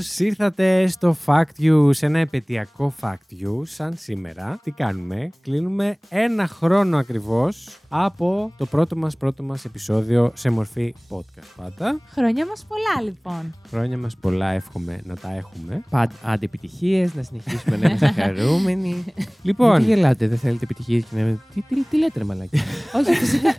Καλώς ήρθατε στο Fact You, σε ένα επαιτειακό Fact You, σαν σήμερα. Τι κάνουμε, κλείνουμε ένα χρόνο ακριβώς από το πρώτο μας πρώτο μας επεισόδιο σε μορφή podcast πάντα. Χρόνια μας πολλά λοιπόν. Χρόνια μας πολλά εύχομαι να τα έχουμε. Πάντα άντε επιτυχίε, να συνεχίσουμε να είμαστε χαρούμενοι. Λοιπόν, Τι γελάτε, δεν θέλετε επιτυχίες και να. Τι, τι, τι λέτε, ρε μαλάκι; Όχι, φυσικά,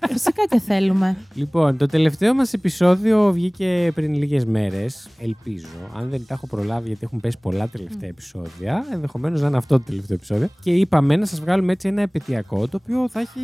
φυσικά και θέλουμε. Λοιπόν, το τελευταίο μας επεισόδιο βγήκε πριν λίγες μέρες, ελπίζω. Αν δεν τα έχω προλάβει γιατί έχουν πέσει πολλά τελευταία επεισόδια, ενδεχομένως να είναι αυτό το τελευταίο επεισόδιο. Και είπαμε να σας βγάλουμε έτσι ένα επαιτειακό, το οποίο θα έχει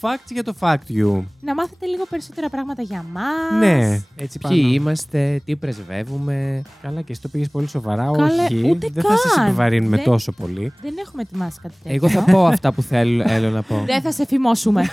facts για το fact you. Να μάθετε λίγο περισσότερα πράγματα για μας. Ναι, έτσι πάνω. Ποιοι είμαστε, τι πρεσβεύουμε. Καλά και εσύ το πήγες πολύ σοβαρά, Καλέ, όχι. ούτε δεν θα σας καν. επιβαρύνουμε Δεν- τόσο πολύ. Δεν έχουμε ετοιμάσει κάτι τέτοιο. Εγώ θα πω αυτά που θέλω, θέλω να πω. Δεν θα σε φημώσουμε.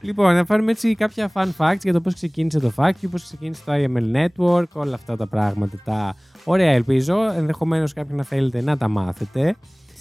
Λοιπόν, να πάρουμε έτσι κάποια fun facts για το πώς ξεκίνησε το fact you, πώς ξεκίνησε το IML Network, όλα αυτά τα πράγματα. Τα ωραία ελπίζω, ενδεχομένως κάποιοι να θέλετε να τα μάθετε.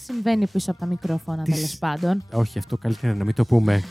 Συμβαίνει πίσω από τα μικρόφωνα Τις- τέλος πάντων. Όχι, αυτό καλύτερα να μην το πούμε.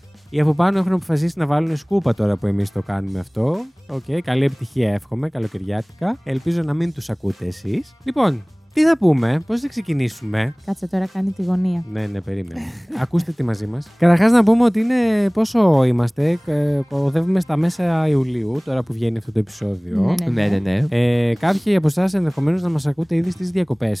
Οι από πάνω έχουν αποφασίσει να βάλουν σκούπα τώρα που εμείς το κάνουμε αυτό. Οκ, καλή επιτυχία εύχομαι, καλοκαιριάτικα. Ελπίζω να μην τους ακούτε εσείς. Λοιπόν, τι θα πούμε, πώς θα ξεκινήσουμε; Κάτσε τώρα κάνει τη γωνία. Ναι, ναι, περίμενε. Ακούστε τη μαζί μας. Καταρχάς να πούμε ότι είναι πόσο είμαστε. ε, Οδεύουμε στα μέσα Ιουλίου, τώρα που βγαίνει αυτό το επεισόδιο. Ναι, ναι, ναι, ναι. Ε, κάποιοι από εσάς ενδεχομένως να μας ακούτε ήδη στις διακοπές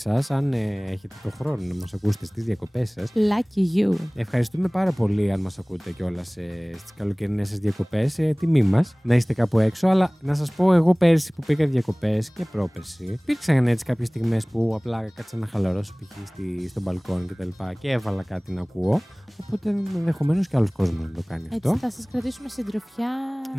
σας. Αν ε, έχετε το χρόνο να μας ακούσετε στις διακοπές σας. Lucky you. Ευχαριστούμε πάρα πολύ αν μας ακούτε κιόλας ε, στις καλοκαιρινές σα διακοπές. Ε, τιμή μας να είστε κάπου έξω. Αλλά να σας πω, εγώ πέρσι που πήγα διακοπές και πρόπερσι, υπήρξαν έτσι κάποιες στιγμές που απλά κάτσα να χαλαρώσω π.χ. στη- στο μπαλκόνι κτλ. Και, και έβαλα κάτι να ακούω. Οπότε ενδεχομένως κι άλλος κόσμος να το κάνει αυτό. Έτσι θα σας κρατήσουμε συντροφιά.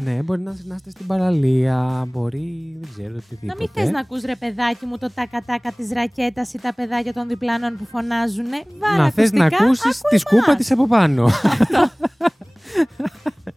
Ναι, μπορεί να, να είστε στην παραλία, μπορεί, δεν ξέρω, οτιδήποτε. Να μην θες να ακούς ρε παιδάκι μου το τάκα-τάκα της ρακέτας ή τα παιδάκια των διπλάνων που φωνάζουνε. Βάλε να θες να ακουστικά, ακούσεις άκου τη σκούπα εμάς. της από πάνω.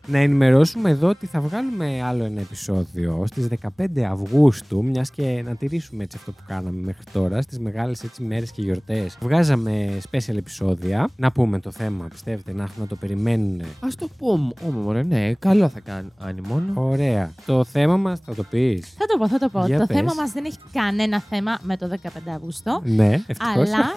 να ενημερώσουμε εδώ ότι θα βγάλουμε άλλο ένα επεισόδιο στις 15 Αυγούστου, μιας και να τηρήσουμε έτσι αυτό που κάναμε μέχρι τώρα, στις μεγάλες έτσι μέρες και γιορτές. Βγάζαμε special επεισόδια. Να πούμε το θέμα, πιστεύετε, να, να το περιμένουν. Α το πω όμω, μωρέ, ναι, καλό θα κάνει μόνο. Ωραία. Το θέμα μας θα το πεις. Θα το πω, θα το πω. Για το πες. θέμα μας δεν έχει κανένα θέμα με το 15 Αυγούστου. Ναι, ευτυχώς. Αλλά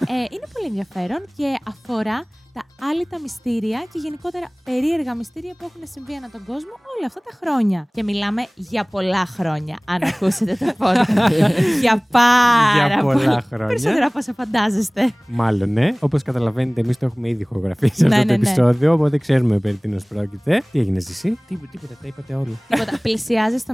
ε, είναι πολύ ενδιαφέρον και αφορά τα άλυτα μυστήρια και γενικότερα περίεργα μυστήρια που έχουν συμβεί ανά τον κόσμο όλα αυτά τα χρόνια. Και μιλάμε για πολλά χρόνια, αν ακούσετε το podcast. για πάρα Για πολλά χρόνια. Περισσότερα από όσα φαντάζεστε. Μάλλον, ναι. Όπως καταλαβαίνετε, εμείς το έχουμε ήδη ηχογραφήσει Ναι, αυτό ναι, το ναι. επεισόδιο, οπότε ξέρουμε περί τίνος πρόκειται. Τι έγινε εσύ. Τίποτα, τίποτα, τα είπατε όλα. Τίποτα. Πλησιάζει στο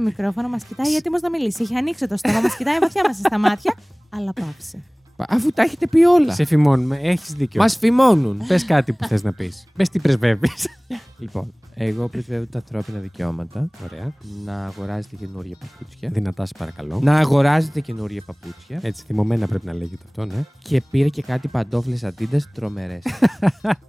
μικρόφωνο, μας κοιτάει έτοιμος να μιλήσει. Έχει ανοίξει το στόμα, μας κοιτάει βαθιά μέσα στα μάτια. Αλλά πάψε. Αφού τα έχετε πει όλα. Σε φημώνουμε, έχεις δίκιο. Μας φημώνουν. Πες κάτι που θες να πεις. Πες τι πρεσβεύεις. λοιπόν, εγώ πρεσβεύω τα ανθρώπινα δικαιώματα. Ωραία. Να αγοράζετε καινούργια παπούτσια. Δυνατά, σε παρακαλώ. Να αγοράζετε καινούργια παπούτσια. Έτσι, θυμωμένα πρέπει να λέγεται αυτό, ναι. Και πήρα και κάτι παντόφλες αντίντα τρομερές.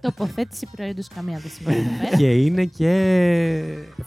Τοποθέτηση προϊόντος καμία δεν σημαίνει εδώ πέρα. και είναι και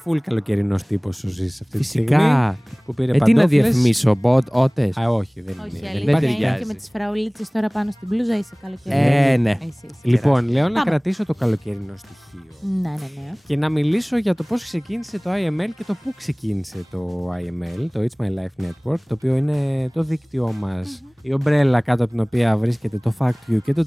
full καλοκαιρινός τύπος ο ζει αυτή τη στιγμή. Φυσικά. Που πήρε Ε, τι να παντόφλες. διαφημίσω, μποτ, ότες; Α, όχι, δεν Όχι, είναι. αλήθεια. Δεν δεν είναι υπάρχει. ταιριάζει. και με τις φραουλίτσες τώρα πάνω στην μπλούζα είσαι καλοκαιρινός. Ε, ναι. Είσαι, είσαι. Λοιπόν, λέω να Πάμε. κρατήσω το καλοκαιρινό στοιχείο. Ναι, ναι, ναι. και να μιλήσω για το πώς ξεκίνησε το IML και το πού ξεκίνησε το IML, το It's My Life Network, το οποίο είναι το δίκτυό μας, η ομπρέλα κάτω από την οποία βρίσκεται το Fact You και το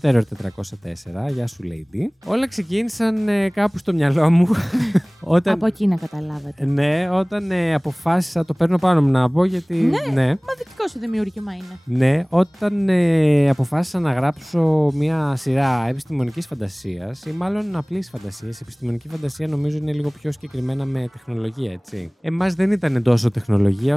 Terror 404. Γεια σου, Lady. Όλα ξεκίνησαν ε, κάπου στο μυαλό μου όταν... Από εκεί να καταλάβετε. Ναι, όταν ε, αποφάσισα, το παίρνω πάνω μου να πω γιατί... ναι. Μα δικό σου δημιούργημα είναι. Ναι, όταν ε, αποφάσισα να γράψω μια σειρά επιστημονικής φαντασίας ή μάλλον απλής φαντασίας. Επιστημονική φαντασία νομίζω είναι λίγο πιο συγκεκριμένα με τεχνολογία, έτσι. Εμάς δεν ήταν τόσο τεχνολογία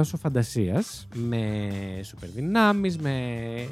όσο φαντασίας. Με σούπερ δυνάμει, με.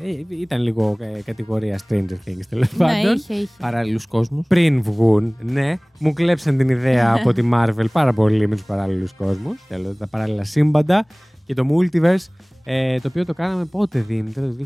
ε, ήταν λίγο ε, κατηγορία Stranger Things τέλος Ναι, πάντων. είχε, είχε. Παράλληλους κόσμους. Πριν βγουν, ναι, μου κλέψαν την ιδέα από τη Marvel πάρα πολύ με τους παράλληλους κόσμους. Θέλω τα παράλληλα σύμπαντα και το multiverse Ε, το οποίο το κάναμε πότε, Δήμητρα, το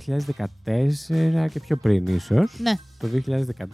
2014 και πιο πριν, ίσως. Ναι. Το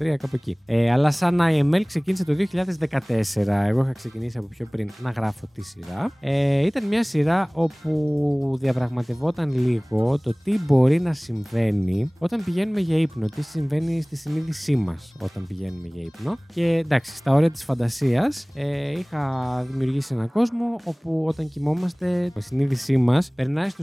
2013, κάπου εκεί. Ε, αλλά σαν IML ξεκίνησε το 2014. Εγώ είχα ξεκινήσει από πιο πριν να γράφω τη σειρά. Ε, ήταν μια σειρά όπου διαπραγματευόταν λίγο το τι μπορεί να συμβαίνει όταν πηγαίνουμε για ύπνο. Τι συμβαίνει στη συνείδησή μας όταν πηγαίνουμε για ύπνο. Και εντάξει, στα όρια της φαντασίας ε, είχα δημιουργήσει έναν κόσμο όπου όταν κοιμόμαστε, η συνείδησή μας περνάει στο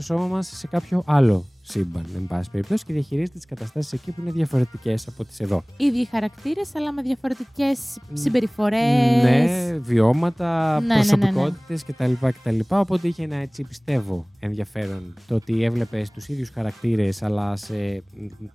σώμα μας σε κάποιο άλλο σύμπαν, εν πάση περιπτώσει, και διαχειρίζεται τις καταστάσεις εκεί που είναι διαφορετικές από τις εδώ. Ίδιοι χαρακτήρες, αλλά με διαφορετικές συμπεριφορές. Ναι, βιώματα, Ναι, ναι, ναι, ναι. προσωπικότητες κτλ, κτλ. Οπότε είχε ένα έτσι πιστεύω ενδιαφέρον το ότι έβλεπε τους ίδιους χαρακτήρες, αλλά σε,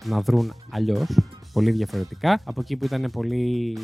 να δρουν αλλιώς. Πολύ διαφορετικά. Από εκεί που ήταν πολύ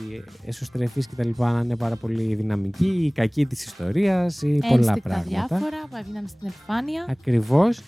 εσωστρεφεί και τα λοιπά, να είναι πάρα πολύ δυναμική, η κακή της ιστορίας ή πολλά Ένστικτα πράγματα. διάφορα που έβγαιναν στην επιφάνεια. Ακριβώς.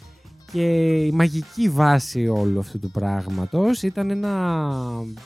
Και η μαγική βάση όλου αυτού του πράγματος ήταν ένα,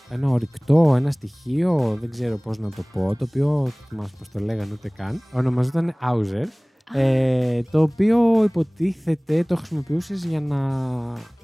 ένα ορυκτό, ένα στοιχείο, δεν ξέρω πώς να το πω, το οποίο, δεν θυμάσαι πώς το λέγανε ούτε καν, ονομαζόταν Auser, ε, το οποίο υποτίθεται το χρησιμοποιούσες για να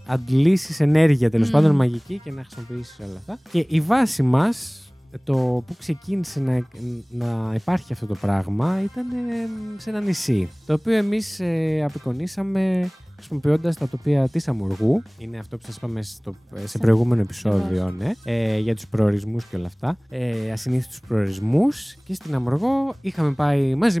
αντλήσεις ενέργεια, τέλος Μμμ. πάντων μαγική και να χρησιμοποιήσεις όλα αυτά. Και η βάση μας, το που ξεκίνησε να, να υπάρχει αυτό το πράγμα ήταν ε, σε ένα νησί, το οποίο εμείς ε, απεικονίσαμε χρησιμοποιώντας τα τοπία της Αμοργού. Είναι αυτό που σας είπαμε στο, σε Σε- προηγούμενο επεισόδιο, ναι. Ε, για τους προορισμούς και όλα αυτά. Ε, Ασυνήθιστους προορισμούς. Και στην Αμοργό είχαμε πάει μαζί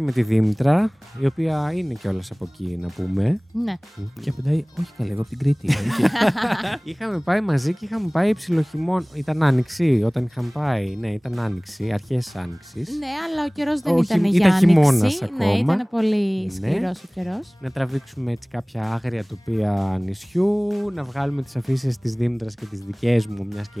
με τη Δήμητρα, η οποία είναι κιόλας από εκεί, να πούμε. Ναι. Και απαντάει, όχι καλά, εγώ από την Κρήτη. είχαμε πάει μαζί και είχαμε πάει ψιλοχημών. Ήταν άνοιξη όταν είχαμε πάει. Ναι, ήταν άνοιξη, αρχές άνοιξης. ναι, αλλά ο καιρός δεν Όχι, ήταν ήταν για χειμώνας άνοιξη. ακόμα. Ναι, ήταν πολύ Ναι. σκληρός ο καιρός. να τραβήξουμε έτσι κάποια άγρια τοπία νησιού, να βγάλουμε τις αφήσεις της Δήμητρας και τις δικές μου, μιας και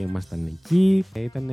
ήμασταν εκεί. Ήταν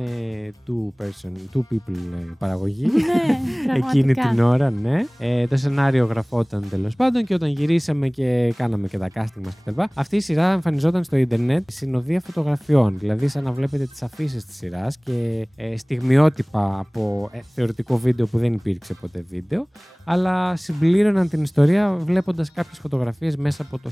two person, two people ε, παραγωγή. ναι, Εκείνη πραγματικά. την ώρα, ναι. Ε, το σενάριο γραφόταν τέλος πάντων και όταν γυρίσαμε και κάναμε και τα casting μας κτλ. Αυτή η σειρά εμφανιζόταν στο Ιντερνετ συνοδεία φωτογραφιών. Δηλαδή, σαν να βλέπετε τις αφήσεις της σειράς και ε, στιγμιότυπα από ε, θεωρητικό βίντεο που δεν υπήρξε ποτέ βίντεο. Αλλά συμπλήρωναν την ιστορία βλέποντας κάποιες φωτογραφίες μέσα από το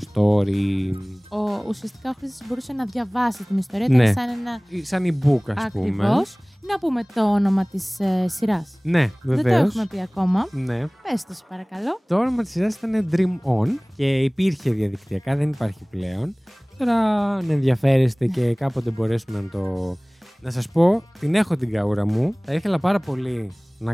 story. Ο, ουσιαστικά ο χρήστη μπορούσε να διαβάσει την ιστορία. Ναι. Ήταν σαν ένα. Ή Σαν e-book, ας πούμε. Ακριβώς. Να πούμε το όνομα της ε, σειράς. Ναι, Δεν το βεβαίως. έχουμε πει ακόμα. Ναι. Πες το, σε παρακαλώ. Το όνομα της σειράς ήταν Dream On και υπήρχε διαδικτυακά, δεν υπάρχει πλέον. Τώρα αν ενδιαφέρεστε και κάποτε μπορέσουμε να το. Να σας πω, την έχω την καούρα μου. Θα ήθελα πάρα πολύ να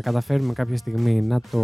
καταφέρουμε κάποια στιγμή να το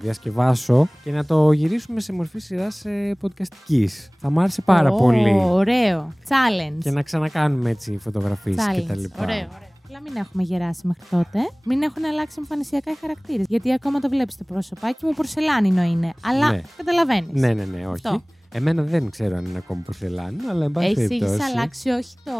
διασκευάσω και να το γυρίσουμε σε μορφή σειράς ε, podcastικής. Θα μ' άρεσε πάρα Ω, πολύ. Ωραίο. Challenge. Και να ξανακάνουμε έτσι φωτογραφίες και τα Challenge. λοιπά. Ωραίο, ωραίο. Απλά μην έχουμε γεράσει μέχρι τότε. Μην έχουν αλλάξει εμφανισιακά οι χαρακτήρες. Γιατί ακόμα το βλέπεις το πρόσωπάκι μου, πορσελάνινο είναι. Αλλά Ναι. καταλαβαίνεις. Ναι, ναι, ναι, όχι. Αυτό. Εμένα δεν ξέρω αν είναι ακόμα πορσελάνο, αλλά εν πάση Έχει περιπτώσει. αλλάξει όχι το.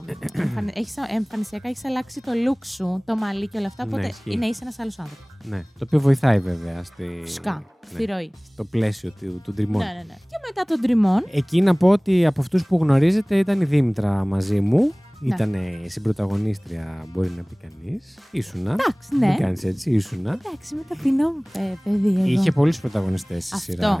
εμφαν- έχεις, εμφανισιακά έχεις αλλάξει το look σου, το μαλλί και όλα αυτά. Ναι, Οπότε ισχύει. είναι είσαι ένας άλλος άνθρωπος. Ναι, το οποίο βοηθάει βέβαια στη... Φυσικά. ναι, Στη ροή. στο πλαίσιο του, του Dream On. Ναι, ναι, ναι. Και μετά τον τριμών. Εκεί να πω ότι από αυτούς που γνωρίζετε ήταν η Δήμητρα μαζί μου. Ναι. Ήταν συμπροταγωνίστρια, μπορεί να πει κανείς. Ήσουνα. Εντάξει, Μην ναι. κάνεις έτσι, ήσουνα. Εντάξει, με ταπεινό μου παι- παιδί. Εγώ. Είχε πολλούς πρωταγωνιστές στη Αυτό, σειρά.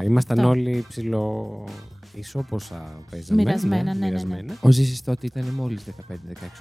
Ήμασταν αυτό. όλοι ψηλό. Ισόποσα παίζαμε. Μοιρασμένα, ναι, ναι, ναι. μοιρασμένα. Ο Ζήσης τότε ήταν μόλις 15-16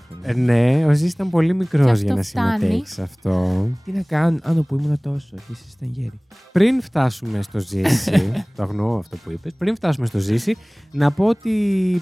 χρόνια. Ε, ναι, ο Ζή ήταν πολύ μικρός Και για αυτό να φτάνει. συμμετέχεις σε αυτό. Τι να κάνω, άνω που ήμουν τόσο, και εσείς ήταν γέροι. Πριν φτάσουμε στο Ζήση, το αγνοώ αυτό που είπες, πριν φτάσουμε στο Ζήση, να πω ότι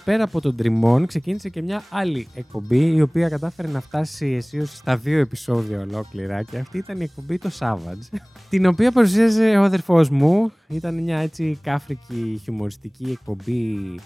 πέρα από τον Τριμών ξεκίνησε και μια άλλη εκπομπή η οποία κατάφερε να φτάσει αισίως στα δύο επεισόδια ολόκληρα και αυτή ήταν η εκπομπή το Savage, την οποία παρουσίαζε ο αδερφός μου. Ήταν μια έτσι κάφρικη χιουμοριστική εκπομπή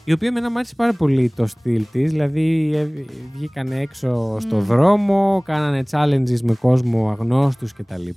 η οποία εμένα μου άρεσε πάρα πολύ το στυλ της, δηλαδή ε, βγήκαν έξω στο Μμμ. δρόμο, κάνανε challenges με κόσμο αγνώστους κτλ.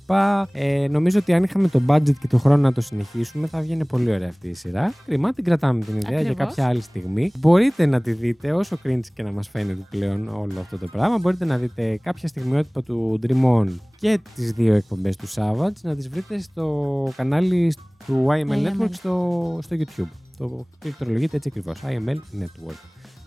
Ε, νομίζω ότι αν είχαμε το budget και το χρόνο να το συνεχίσουμε θα βγαίνει πολύ ωραία αυτή η σειρά. Κρίμα, την κρατάμε την ιδέα για Ακριβώς. κάποια άλλη στιγμή. Μπορείτε να τη δείτε όσο cringe και να μας φαίνεται πλέον όλο αυτό το πράγμα. Μπορείτε να δείτε κάποια στιγμιότυπα του Dream On και τις δύο εκπομπές του Savage να τις βρείτε στο κανάλι του IML IML. Network στο, στο YouTube. Το πληκτρολογείται έτσι ακριβώς. IML Network.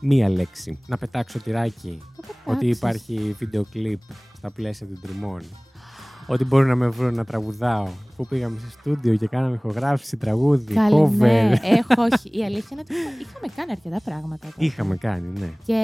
Μία λέξη. Να πετάξω τυράκι Το ότι πετάξεις. υπάρχει βίντεο κλιπ στα πλαίσια του Dream On. Ότι μπορούν να με βρουν να τραγουδάω. Που πήγαμε σε στούντιο και κάναμε ηχογράφηση, τραγούδι, Καλή, cover. ναι, έχω, όχι. Η αλήθεια είναι ότι είχαμε κάνει αρκετά πράγματα. τότε. Είχαμε κάνει, ναι. Και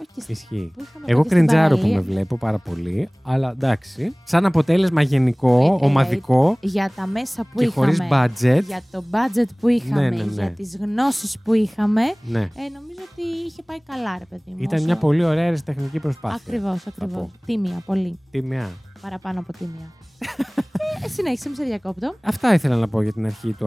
όχι και στην- Ισχύει. που είχαμε Εγώ πάει και στην κριντζάρω που παραλία. με βλέπω πάρα πολύ, αλλά εντάξει. Σαν αποτέλεσμα γενικό, Ε, ε, ομαδικό Για τα μέσα που και είχαμε. χωρίς budget. Για το budget που είχαμε, Ναι, ναι, ναι. για τις γνώσεις που είχαμε, Ναι. ε, νομίζω ότι είχε πάει καλά, ρε παιδί μου. Ήταν όσο- μια πολύ ωραία αεραστεχνική προσπάθεια. Ακριβώς, ακριβώς. πω. Τίμια, πολύ. Τιμιά. Παραπάνω από τίμια. ε, συνέχισε, μη σε διακόπτω. Αυτά ήθελα να πω για την αρχή του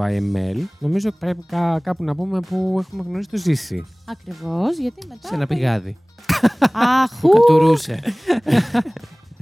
IML. Νομίζω πρέπει κά- κάπου να πούμε που έχουμε γνωρίσει το ζήσει. Ακριβώς, γιατί μετά... Σε ένα πηγάδι. Αχού! Που κατουρούσε.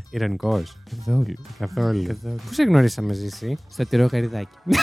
Ηρωνικός. Καθόλου. Καθόλου. Καθόλου. Πού σε γνωρίσαμε, Ζήση; Στο τυρό καριδάκι.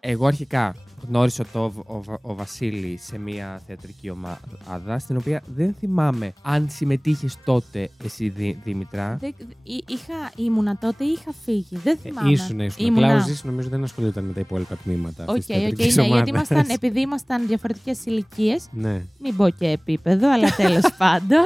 Εγώ αρχικά γνώρισα το, ο, ο, ο Βασίλη σε μια θεατρική ομάδα, στην οποία δεν θυμάμαι αν συμμετείχες τότε εσύ, Δη- Δήμητρα. Δεν- εί- Είχα, ήμουνα τότε ή είχα φύγει. Δεν θυμάμαι. Ε, ήσουν, ήσουν. Ήμουνα. Απλά ο Ζήσης νομίζω δεν ασχολούταν με τα υπόλοιπα τμήματα. Οκ, αυτής της οκ, θεατρικής ναι, γιατί ομάδας. ήμασταν, επειδή ήμασταν διαφορετικές ηλικίες. Ναι. Μην πω και επίπεδο, αλλά τέλος πάντων.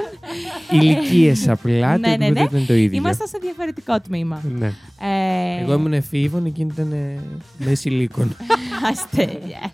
Ηλικίες απλά, το Ναι, ναι, επίπεδο ναι. ήταν το ίδιο. Ήμασταν σε διαφορετικό τμήμα. ναι. Ε, Εγώ ήμουν εφήβων, εκείνη ήταν ε, με σιλίκον. Αστέρια.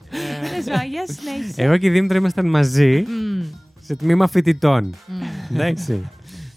Τέλος πάντων, για συνέχισε. Εγώ και η Δήμητρα ήμασταν μαζί Μμμ, σε τμήμα φοιτητών. μμ. Εντάξει.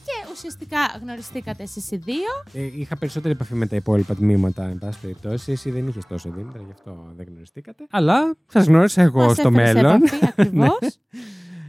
Και ουσιαστικά γνωριστήκατε εσείς οι δύο. Ε, είχα περισσότερη επαφή με τα υπόλοιπα τμήματα, εν πάση περιπτώσει. Εσύ δεν είχες τόσο Δήμητρα, γι' αυτό δεν γνωριστήκατε. Αλλά σας γνώρισα εγώ Μας στο έφερες σε μέλλον. επαφή, ακριβώς. Ναι.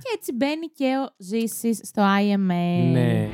Και έτσι μπαίνει και ο Ζήσης στο IMA. ναι.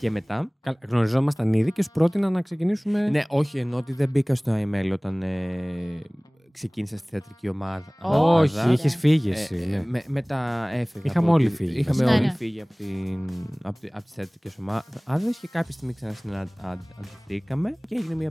Και μετά; Καλά, Γνωριζόμασταν ήδη και σου πρότεινα να ξεκινήσουμε. Ναι, όχι, ενώ ότι δεν μπήκα στο IML όταν ε, ξεκίνησα στη θεατρική ομάδα. Όχι, ομάδα. είχες φύγει Ε, εσύ. ε, ναι. με- μετά έφυγα. Είχαμε από όλοι τη- φύγει, Είχαμε βασικά. όλοι Ναι, ναι. φύγει από, την, από, τη- από τις θεατρικές ομάδες και κάποια στιγμή ξανασυναντηθήκαμε και έγινε μια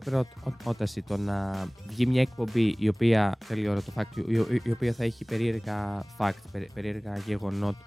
πρόταση το να βγει μια εκπομπή η οποία, καλή ώρα το fact, η, η- η οποία θα έχει περίεργα fact, περί- περίεργα γεγονότα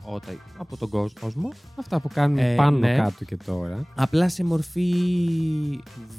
από τον κόσμο. Αυτά που κάνουμε Ε, πάνω ναι. κάτω και τώρα. Απλά σε μορφή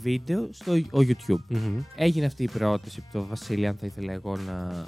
βίντεο στο ο YouTube. Μμμ. Έγινε αυτή η πρόταση από τον Βασίλη, αν θα ήθελα εγώ να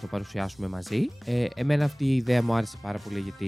το παρουσιάσουμε μαζί. Ε, εμένα αυτή η ιδέα μου άρεσε πάρα πολύ γιατί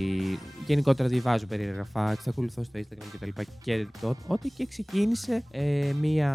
γενικότερα διαβάζω περίεργα facts, τα ακολουθώ στο Instagram κτλ. Και τότε και ξεκίνησε ε, μία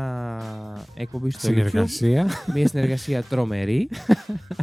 εκπομπή στο YouTube. Συνεργασία. Μία συνεργασία τρομερή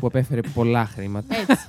που απέφερε πολλά χρήματα. Έτσι.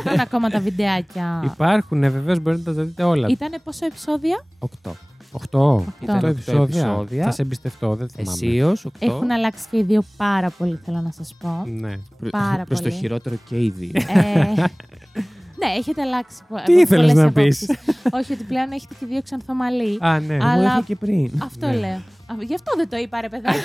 Υπάρχουν ακόμα τα βιντεάκια. Υπάρχουν, βεβαίως μπορείτε να τα δείτε όλα. Ήτανε πόσο επεισόδια; 8. 8. Ήταν οκτώ επεισόδια. επεισόδια. Θα σε εμπιστευτώ, δεν θυμάμαι. Εσίως, 8. Έχουν αλλάξει και οι δύο πάρα πολύ, θέλω να σας πω. Ναι. πάρα Προς το πολύ. χειρότερο και οι δύο. Ε, ναι, έχετε αλλάξει. πο- Τι από ήθελες πολλές να πεις; απόψεις. Όχι, ότι πλέον έχετε και δύο ξανθομαλή. Α, ναι. Α, Εγώ αλλά- είχα και πριν. Αυτό Ναι. λέω. Α, Γι' αυτό δεν το είπα, ρε παιδάκι.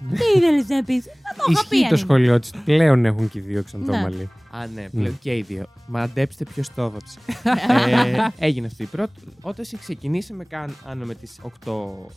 μου. Τι ήθελες να πεις; Θα το είχα πει. Ισχύει αν το ήμουν. σχολείο τη. Πλέον έχουν και οι δύο ξανθόμαλοι. Α, ναι, πλέον Ναι. και οι δύο. Μα αντέψτε ποιο το έβαψε. ε, έγινε αυτή η πρώτη. Όταν ξεκινήσαμε, κάναμε τις 8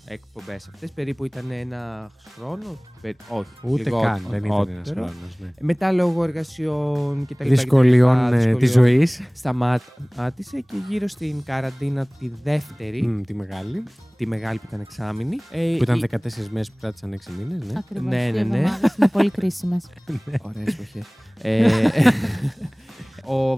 εκπομπές αυτές. Περίπου ήταν ένα χρόνο. Πε- όχι, Ούτε λιγότερο, καν. Δεν ήταν ένας λιγότερο. χρόνος. Ναι. Μετά λόγω εργασιών και τα λοιπά Δυσκολιών κτλ, της δυσκολιών, ζωής. Σταμάτησε και γύρω στην καραντίνα τη δεύτερη, Τη μεγάλη. τη μεγάλη που ήταν εξάμηνη. ε, Που ήταν η- 14 μέρες που κράτησαν 6 μήνες. Ναι. Ακριβώς, Ναι, οι ναι, ναι. εβδομάδες είναι πολύ κρίσιμες. Ωραίες εποχές. ε, ο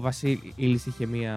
Βασίλης είχε μία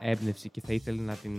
έμπνευση και θα ήθελε να, την,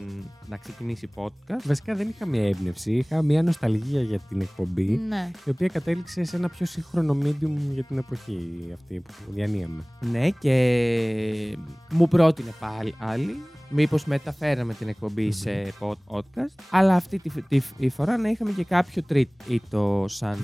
να ξεκινήσει podcast. Βασικά δεν είχα μια έμπνευση. Είχα μια νοσταλγία για την εκπομπή. ναι. Η οποία κατέληξε σε ένα πιο σύγχρονο medium για την εποχή αυτή που διανύαμε. Ναι, και μου πρότεινε πάλι άλλη. Μήπως μεταφέραμε την εκπομπή σε pod- podcast. Αλλά αυτή τη, τη, τη φορά να είχαμε και κάποιο τρίτο σαν,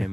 ε,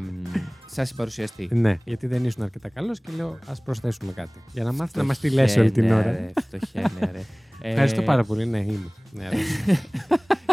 σαν συμπαρουσιαστή. Ναι, γιατί δεν ήσουν αρκετά καλός και λέω ας προσθέσουμε κάτι. Για να μάθει να μας τη λες όλη την Φτωχαίνε, ώρα. ρε, φτωχαίνε, ρε. Ε, Ευχαριστώ πάρα πολύ. Ναι, είμαι. Νεαρός.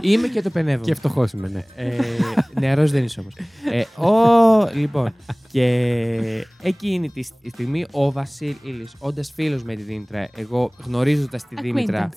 Είμαι και το πενεύω. και φτωχός είμαι, ναι. Ε, νεαρός δεν είσαι όμως. Ε, ο, λοιπόν, και εκείνη τη στιγμή ο Βασίλης, όντας φίλος με τη Δήμητρα, εγώ γνωρίζοντας τη Acquaintance. Δήμητρα,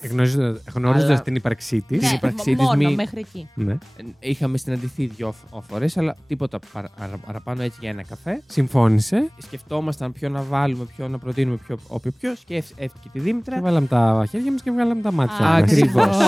Γνωρίζοντα Αλλά- την ύπαρξή της. Της Ναι, ύπαρξή μ- της μόνο μη- μέχρι εκεί. Ναι. ε, είχαμε συναντηθεί δυο φ- φορές, αλλά τίποτα παρα- παρα- παραπάνω έτσι για ένα καφέ. Συμφώνησε Σκεφτόμασταν ποιο να βάλουμε, ποιο να προτείνουμε, ποιο, όποιο ποιος. Σκέφτηκε τη και Δήμητρα. βάλαμε τα χέρια μας και βγάλαμε τα μάτια Α, μας. ακριβώς.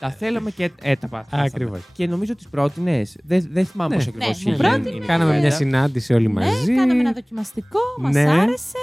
Τα θέλαμε και ε, τα πάθαμε. Ακριβώς. Και νομίζω τις πρότεινες. Δεν, δεν θυμάμαι Ναι. πώς ακριβώς Ναι, είναι. πρότεινε. είναι η Κάναμε μια κουβέντα. συνάντηση όλοι Ναι, μαζί. κάναμε ένα δοκιμαστικό, μας Ναι. άρεσε.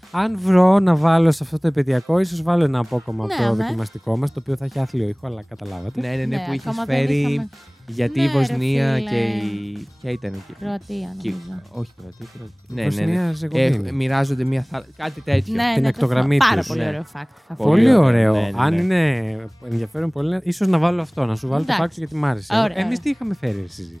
Αν βρω να βάλω σε αυτό το επαιτειακό, ίσως βάλω ένα απόκομμα από Ναι, το ναι. δοκιμαστικό μας, το οποίο θα έχει άθλιο ήχο, αλλά καταλάβατε. Ναι, ναι, ναι, Ναι, που είχες ακόμα δεν φέρει. Είχαμε. Γιατί Ναι, η ρε Βοσνία φίλε. και η. Ποια ήταν εκεί; Κροατία, Και- νομίζω. Όχι, Κροατία. Κροατία. Ναι, ναι, Βοσνία, ναι. Ζεγοβίνη. Ε, μοιράζονται μια θάλασσα. Κάτι τέτοιο. Ναι, την ναι, ακτογραμμή το θυμάμαι. τους, Πάρα πολύ ναι. ωραίο fact. θα Πολύ Πολύ πω. ωραίο. ωραίο. Ναι, ναι, Αν ναι. είναι ενδιαφέρον πολύ, ίσως να βάλω αυτό, να σου βάλω το Εντάξει. φάξο γιατί μ' άρεσε. Ωραία, Εμείς ωραία. τι είχαμε φέρει εσεί.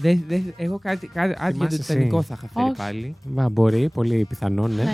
Δε, δε, εγώ κάτι, κάτι άδειο Θυμάσαι το εσύ. τιτανικό θα είχα φέρει Όχι. πάλι. Μα μπορεί, πολύ πιθανό, ναι. Ναι.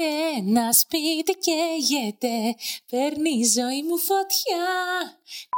Ναι, Ένα σπίτι καίγεται, παίρνει η ζωή μου φωτιά.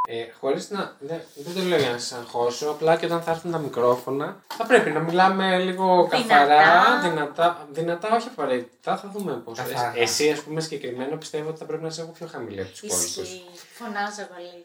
Ε, Χωρίς να. Δεν, δεν το λέω για να σας αγχώσω, απλά και όταν θα έρθουν τα μικρόφωνα, θα πρέπει να μιλάμε λίγο Δυνατά. καθαρά, δυνατά. Δυνατά, όχι απαραίτητα, θα δούμε πώς. Καθαρά. Εσύ, ας πούμε, συγκεκριμένα πιστεύω ότι θα πρέπει να είσαι εγώ πιο χαμηλή από τους υπόλοιπους. Ισχύει. Φωνάζω εγώ λίγο.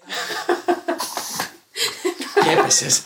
Και έπεσες.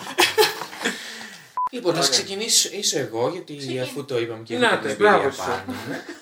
λοιπόν, να Ωραία. ξεκινήσω εγώ, γιατί αφού το είπαμε και Να είχα το, την μπράβο εμπειρία σου. πάνω μου.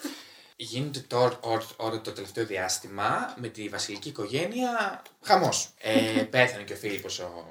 Γίνεται τώρα ώρα το τελευταίο διάστημα με τη βασιλική οικογένεια χαμός. Ε, πέθανε και ο Φίλιππος ο...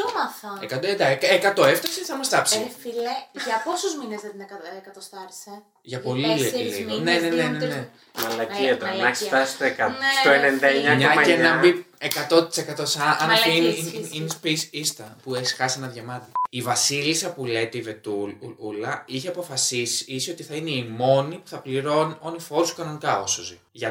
Το μάθα. Εκατό, εντάξει, εκατό έφτασες, θα μας τάψει. Ρε φίλε, για πόσους μήνες δεν την εκα- εκατοστάρισε; Για οι πολύ τέσσερις λίγο. μήνες, Ναι, ναι, ναι, δύο, ναι, τρεις- ναι. Μαλακία Ναι, τώρα, να μαλακία. έχει φτάσει στο, 100, Ναι, στο ρε φίλε. 99,9. Μια και να μπει 100% σαν αν Μαλακίες, είναι ισχύει. είναι space ίστα που έχει χάσει ένα διαμάντι. Η Βασίλισσα που λέτε η Βετούλα είχε αποφασίσει ότι θα είναι η μόνη που θα πληρώνει φόρου κανονικά όσο ζει. Για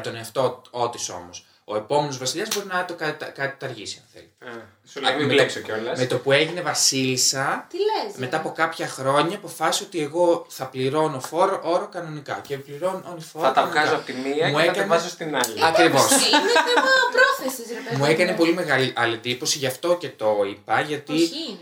τον εαυτό της όμως. Ο επόμενος βασιλιάς μπορεί να το κατα- καταργήσει αν θέλει. Α, Σου λέει Α, μην με μπλέξω το- κιόλας. Με το που έγινε βασίλισσα, Τι λες. μετά ρε. από κάποια χρόνια αποφάσισε ότι εγώ θα πληρώνω φόρο όρο κανονικά. Και πληρώνω φόρο Θα τα κανονικά. βγάζω από τη μία Μου και θα τα έκανε- βάζω στην άλλη. Ακριβώς. Είναι θέμα πρόθεσης, ρε παιδί. Μου έκανε πολύ μεγάλη άλλη εντύπωση, γι' αυτό και το είπα, γιατί Όχι είναι.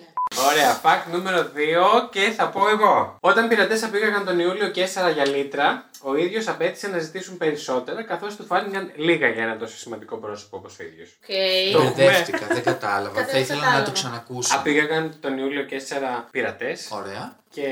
Ωραία, fact νούμερο 2 και θα πω εγώ. Όταν οι πειρατές απήγαγαν τον Ιούλιο και 4 για λίτρα, ο ίδιος απέτησε να ζητήσουν περισσότερα, καθώς του φάνηκαν λίγα για ένα τόσο σημαντικό πρόσωπο όπως ο ίδιος. Οκ. Το- Μπερδεύτηκα, δεν κατάλαβα. Κατάλαβα, Θα ήθελα να κατάλαβα. το ξανακούσω. Απήγαγαν τον Ιούλιο Καίσαρα πειρατές Ωραία. και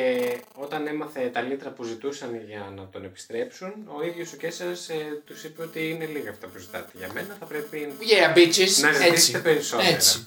όταν έμαθε τα λίτρα που ζητούσαν για να τον επιστρέψουν, ο ίδιος ο Καίσαρας ε, τους είπε ότι είναι λίγα αυτά που ζητάτε για μένα. Θα πρέπει Yeah, bitches. να ζητήσετε Έτσι. περισσότερα. Έτσι.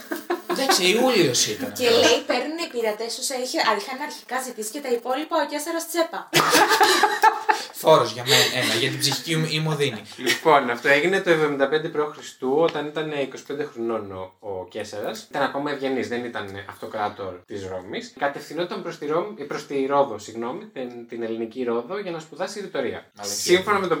Εντάξει, Ιούλιος ήταν. Και λέει παίρνουν οι πειρατές όσα είχε, είχαν αρχικά ζητήσει και τα υπόλοιπα ο Καίσαρας τσέπα. Φόρος για μένα, ένα, για την ψυχική μου οδύνη. Λοιπόν, αυτό έγινε το 75 π.Χ. όταν ήταν 25 χρονών ο, ο Κέσσερα. Ήταν ακόμα ευγενής, δεν ήταν αυτοκράτορ της Ρώμης. Κατευθυνόταν προς τη, Ρώμη- προς τη Ρόδο, συγγνώμη, την, την ελληνική Ρόδο, για να σπουδάσει ρητορία. Μαλακία. Σύμφωνα με τον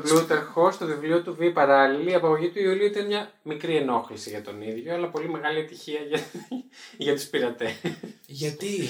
Πλούταρχο, στο βιβλίο του Β. Παράλληλη, η απαγωγή του Ιουλίου ήταν μια μικρή ενόχληση για τον ίδιο, αλλά πολύ μεγάλη ατυχία για, για τους πειρατές. Γιατί;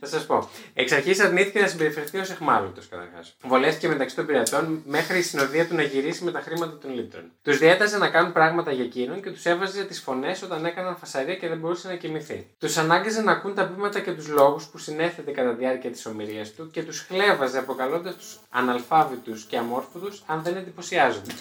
Θα σας πω. Εξ αρχής αρνήθηκε να συμπεριφερθεί ως εχμάλωτος καταρχάς. Βολεύτηκε μεταξύ των πειρατών μέχρι η συνοδεία του να γυρίσει με τα χρήματα των λίτρων. Τους διέταζε να κάνουν πράγματα για εκείνον και τους έβαζε τις φωνές όταν έκαναν φασαρία και δεν μπορούσε να κοιμηθεί. Τους ανάγκαζε να ακούν τα βήματα και τους λόγους που συνέθετε κατά τη διάρκεια της ομιλία του και τους χλέβαζε αποκαλώντας τους αναλφάβητους και αμόρφωτους αν δεν εντυπωσιάζονται.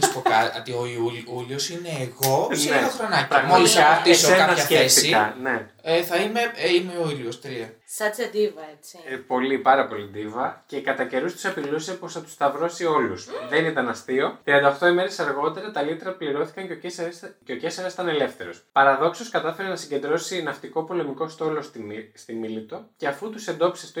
Να σου πω κάτι, ο Ιούλιος είναι εγώ σε Ναι, ένα χρονάκι. Πραγματικά, Μόλις αποκτήσω εσένα κάποια θέση, σκέφτηκα, Ναι. Ε, θα είμαι, ε, είμαι ο Ιούλιο 3. Σάτσα ντίβα, έτσι. Ε, πολύ, πάρα πολύ ντίβα και κατά καιρούς τους απειλούσε πως θα τους σταυρώσει όλους. Δεν ήταν αστείο. 38 ημέρες αργότερα τα λίτρα πληρώθηκαν και ο Κέσσαρας- και ο Κέσσαρας ήταν ελεύθερος. Παραδόξως κατάφερε να συγκεντρώσει ναυτικό πολεμικό στόλο στη, Μι- στη Μίλητο και αφού τους εντόπισε στο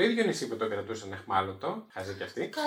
ίδιο νησί που το κρατούσαν εχμάλωτο, χαζή κι αυτή, Καλά,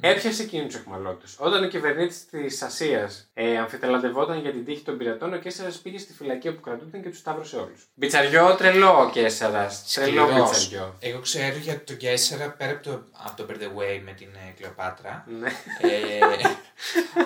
ναι. Έπιασε εκείνους τους εχμαλώτους. Όταν ο κυβερνήτης της Ασίας ε, αμφιτελαντευόταν για την τύχη των πειρατών, ο Κέσσαρας πήγε στη φυλακή όπου κρατούνταν και τους σταύρωσε όλους. Μπιτσαριό τρελό ο Κέσσαρας. Τρελός Σκληρός. μπιτσαριό. Εγώ ξέρω για τον Κέσσερα πέρα από το, από το Bird Away με την ε, Κλεοπάτρα. Ναι. ε,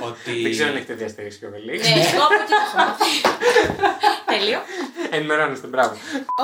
ότι. Δεν ξέρω αν έχετε διαστηρίσει και ο Βελίξ. Ναι, εγώ από εκεί το έχω μάθει. Τέλειο. Ενημερώνεστε, μπράβο.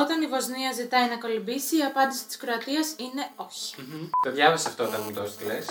Όταν η Βοσνία ζητάει να κολυμπήσει, η απάντηση της Κροατίας είναι όχι. Το διάβασα αυτό όταν μου το έστειλες.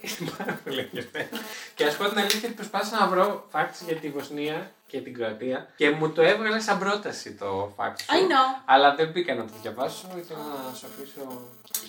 Είναι πάρα πολύ ενδιαφέρον. Και α πω την αλήθεια ότι προσπάθησα να βρω facts για τη Βοσνία και την Κροατία και μου το έβγαλε σαν πρόταση το fact σου. I know. Αλλά δεν μπήκα να το διαβάσω, ήθελα να σου αφήσω.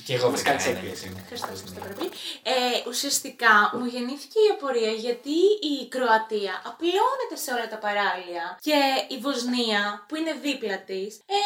Και εγώ Μας βρήκα κάνεις ένα έκπληξη. γιατί είναι. Ευχαριστώ, ευχαριστώ πάρα πολύ. Ε, ουσιαστικά μου γεννήθηκε η απορία γιατί η Κροατία απλώνεται σε όλα τα παράλια και η Βοσνία που είναι δίπλα της. Ε,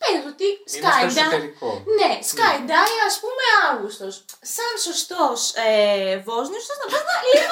πες ότι Είναι στο Skydive. εσωτερικό. Ναι, Skydive ας πούμε Αύγουστος. Σαν σωστός ε, Βόσνιος, θα να πας να λίγο.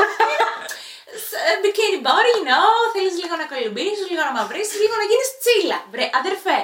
Ε, Bikini body, you know, θέλεις λίγο να κολυμπήσεις, λίγο να μαυρίσει, λίγο να γίνεις τσίλα. Βρε, αδερφέ.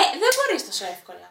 Ε, δεν μπορείς τόσο εύκολα.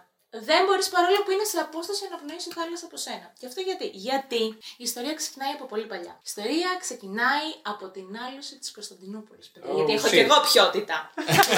δεν μπορείς παρόλο που είναι σε απόσταση να πνοήσει η θάλασσας από σένα. Και αυτό γιατί. Γιατί η ιστορία ξεκινάει από πολύ παλιά. Η ιστορία ξεκινάει από την άλωση της Κωνσταντινούπολης. Oh, γιατί έχω shit. και εγώ ποιότητα.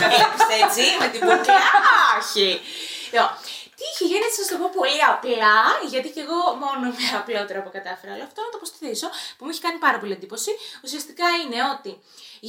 Με βλέπεις έτσι, με την μπουκλά. Όχι. Λοιπόν, τι είχε γίνει, έτσι, να σας το πω πολύ απλά, γιατί και εγώ μόνο με απλό τρόπο κατάφερα όλο αυτό, να το αποστηθήσω, που μου έχει κάνει πάρα πολύ εντύπωση. Ουσιαστικά είναι ότι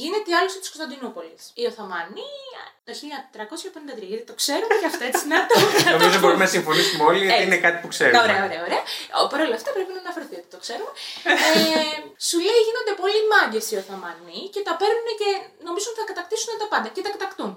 γίνεται η άλωση της Κωνσταντινούπολης. Οι Οθωμανοί το 1353, γιατί το ξέρουμε και αυτό έτσι να το. Νομίζω μπορούμε να συμφωνήσουμε όλοι γιατί Έτσι. είναι κάτι που ξέρουμε. Ωραία, ωραία, ωραία. Παρ' όλα αυτά πρέπει να αναφερθεί ότι το ξέρουμε. ε, σου λέει γίνονται πολύ μάγκες οι Οθωμανοί και τα παίρνουν και νομίζουν ότι θα κατακτήσουν τα πάντα. Και τα κατακτούν.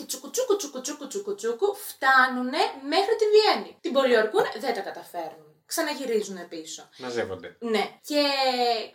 Και τσουκουτσούκου, τσουκουτσούκου, τσουκουτσούκου φτάνουν μέχρι τη Βιέννη. Την πολιορκούν, δεν τα καταφέρνουν. Ξαναγυρίζουν πίσω. Μαζεύονται. Ναι. Και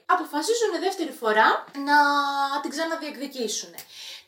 αποφασίζουν δεύτερη φορά να την ξαναδιεκδικήσουν.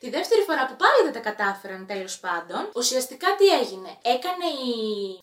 Τη δεύτερη φορά που πάλι δεν τα κατάφεραν τέλος πάντων, ουσιαστικά τι έγινε. Έκανε η...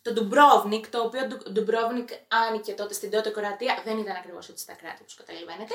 το Ντουμπρόβνικ, το οποίο το Ντουμπρόβνικ άνοιγε τότε στην τότε Κροατία, δεν ήταν ακριβώς έτσι στα κράτη, όπως καταλαβαίνετε.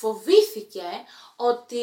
Φοβήθηκε ότι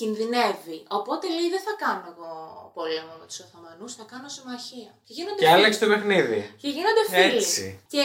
κινδυνεύει. Οπότε λέει: Δεν θα κάνω εγώ πόλεμο με τους Οθωμανούς, θα κάνω συμμαχία. Και γίνονται Και φίλοι. άλλαξε το παιχνίδι. Και γίνονται φίλοι. Έτσι. Και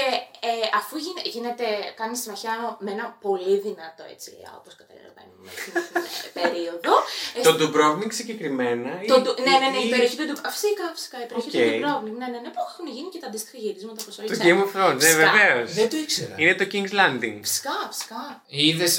ε, αφού γίνε- γίνεται, κάνει συμμαχία με ένα πολύ δυνατό έτσι, όπως καταλαβαίνουμε εκείνη την ε, περίοδο. Ε, Το Ντουμπρόβνικ συγκεκριμένα. το, ή- ντου- ναι, ναι, ναι, η ή- περιοχή του Ντουμπρόβνικ. Φυσικά, φυσικά. Η περιοχή Οκ. του Ντουμπρόβνικ. Ναι, ναι, ναι, που έχουν γίνει και τα αντίστοιχα γυρίσματα όπω όλοι Το ξέρετε. Game of Thrones, ναι, Φυσικά. βεβαίως. Δεν το ήξερα. Είναι το King's Landing. Φυσικά, φυσικά. Είδες.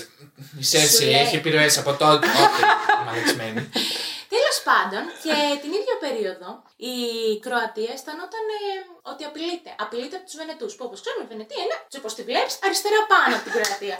Είσαι έτσι, Σου λέει. έχει επιρροές από τότε. Όχι, μαλεξμένη. Τέλος πάντων, και την ίδια περίοδο η Κροατία αισθανόταν ε, ότι απειλείται. Απειλείται από τους Βενετούς. Που όπως ξέρουμε, η Βενετία είναι, όπω τη βλέπεις, αριστερά πάνω από την Κροατία.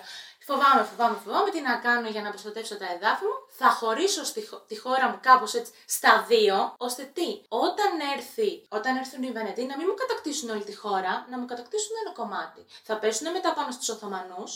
Φοβάμαι, φοβάμαι, φοβάμαι τι να κάνω για να προστατεύσω τα εδάφη μου; Θα χωρίσω στη, χω- τη χώρα μου κάπως έτσι στα δύο, ώστε τι, όταν, έρθει, όταν έρθουν οι Βενετοί να μην μου κατακτήσουν όλη τη χώρα, να μου κατακτήσουν ένα κομμάτι. Θα πέσουν μετά πάνω στους Οθωμανούς.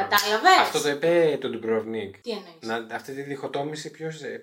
Κατάλαβες; Αυτό το είπε το Ντουμπρόβνικ. Τι εννοείς; Να, αυτή τη διχοτόμηση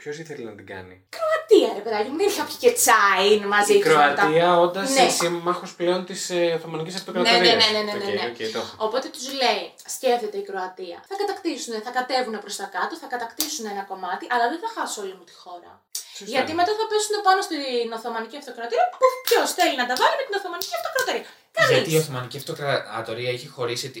ποιος ήθελε να την κάνει; Κροατία, ρε παιδάκι μου, δεν είχα πιει και τσάι μαζί Η τους να τα- Κροατία όντα Ναι. σύμμαχο πλέον της ε, Οθωμανικής Ναι, Αυτοκρατορία. ναι, ναι, ναι, ναι, ναι, ναι. το έχω. Οπότε τους λέει, σκέφτεται η Κροατία. Θα κατακτήσουν, θα κατέβουν προς τα κάτω, θα κατακτήσουν ένα κομμάτι, αλλά δεν θα χάσω όλη μου τη χώρα. Σωστά. Γιατί μετά θα πέσουν πάνω στην Οθωμανική Αυτοκρατορία που ποιος θέλει να τα βάλει με την Οθωμανική Αυτοκρατορία. Κανείς. Γιατί η Οθωμανική Αυτοκρατορία είχε χωρίσει, τη-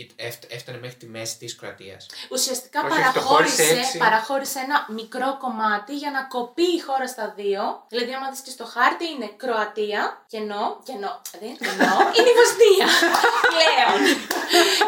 ή- έφ- έφτανε μέχρι τη μέση της Κροατίας. Ουσιαστικά Όχι, όχι, το χώρισε παραχώρησε, έτσι. παραχώρησε ένα μικρό κομμάτι για να κοπεί η χώρα στα δύο. Δηλαδή, άμα δεις και στο χάρτη είναι Κροατία, κενό, κενό, δεν είναι κενό, είναι η Βοσνία πλέον.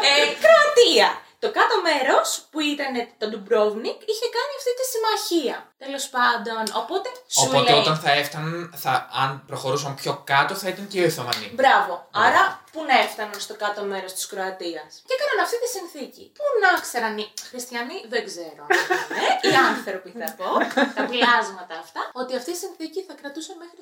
ε, Κροατία. Το κάτω μέρος που ήταν το Ντουμπρόβνικ είχε κάνει αυτή τη συμμαχία. Τέλος πάντων, οπότε σου Οπότε λέει. όταν θα έφταναν, θα, αν προχωρούσαν πιο κάτω, θα ήταν και οι Οθωμανοί. Μπράβο. Άρα, πού να έφταναν στο κάτω μέρος της Κροατίας; Και έκαναν αυτή τη συνθήκη. Πού να ξέραν οι χριστιανοί, δεν ξέρω. αν είναι, οι άνθρωποι θα πω, τα πλάσματα αυτά, ότι αυτή η συνθήκη θα κρατούσε μέχρι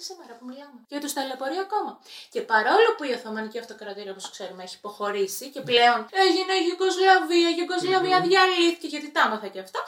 σήμερα που μιλάμε. Και τους ταλαιπωρεί ακόμα. Και παρόλο που η Οθωμανική Αυτοκρατορία, όπως ξέρουμε, έχει υποχωρήσει και πλέον έγινε η Γιουγκοσλαβία, η Γιουγκοσλαβία διαλύθηκε, γιατί τα άμαθα και αυτά.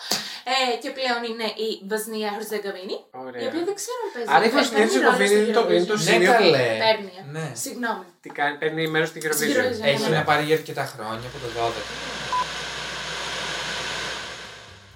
Ε, και πλέον είναι η Βοσνία Herzegovini, η Ωραία. οποία δεν ξέρω αν παίζει. Άρα η παίζει Βοσνία ρόλο Herzegovini στο είναι το- είναι το Eurovision. Ναι, σημείο που- καλέ. Παίρνει. ε. Ναι. Συγγνώμη. Τι κάνει, παίρνει μέρος στην Στην Eurovision. Eurovision. Έχει ναι. να πάρει για αρκετά χρόνια από το 12.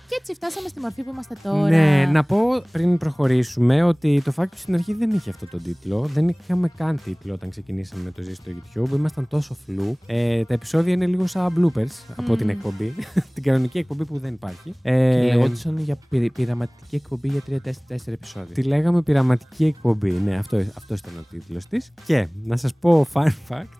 Και έτσι φτάσαμε στη μορφή που είμαστε τώρα. Ναι, να πω πριν προχωρήσουμε ότι το Fact στην αρχή δεν είχε αυτό τον τίτλο. Δεν είχαμε καν τίτλο όταν ξεκινήσαμε με το ζει στο YouTube. Ήμασταν τόσο φλού. Ε, τα επεισόδια είναι λίγο σαν bloopers από την εκπομπή. την κανονική εκπομπή που δεν υπάρχει. Ε, Και λεγόντουσαν για πυρη- πειραματική εκπομπή για 3-4 επεισόδια. Τη λέγαμε πειραματική εκπομπή. Ναι, αυτό, αυτός ήταν ο τίτλος της. Και να σας πω fun fact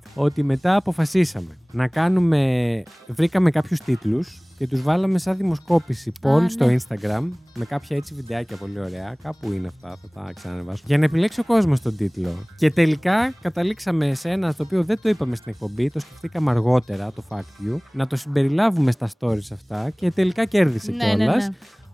ότι μετά αποφασίσαμε να κάνουμε... Βρήκαμε κάποιους τίτλους και τους βάλαμε σαν δημοσκόπηση poll ναι. στο Instagram με κάποια έτσι βιντεάκια πολύ ωραία. Κάπου είναι αυτά, θα τα ξανανεβάσω. Για να επιλέξει ο κόσμος τον τίτλο. Και τελικά καταλήξαμε σε ένα το οποίο δεν το είπαμε στην εκπομπή, το σκεφτήκαμε αργότερα, το fact you, να το συμπεριλάβουμε στα stories αυτά και τελικά κέρδισε Ναι, κιόλα. ναι, ναι.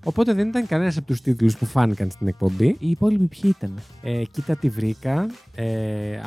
Οπότε δεν ήταν κανένας από τους τίτλους που φάνηκαν στην εκπομπή. Οι υπόλοιποι ποιοι ήταν; Ε, κοίτα τι βρήκα. Ε,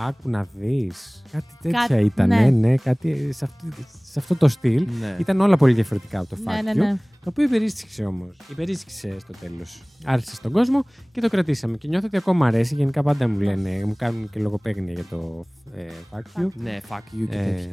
άκου να δεις. Κάτι τέτοια Κάτι- ήταν. ναι. Ναι, ναι, κάτι σε, αυτή, σε αυτό το στυλ. Ναι. Ήταν όλα πολύ διαφορετικά από το Ναι, Fact ναι, You, ναι. Το οποίο υπερίσχυσε όμως. Υπερίσχυσε στο τέλος. Άρχισε στον κόσμο και το κρατήσαμε. Και νιώθω ότι ακόμα αρέσει. Γενικά πάντα μου λένε, μου κάνουν και λογοπαίγνια για το ε, Fact You. Ναι, fuck you και Ε, τέτοια.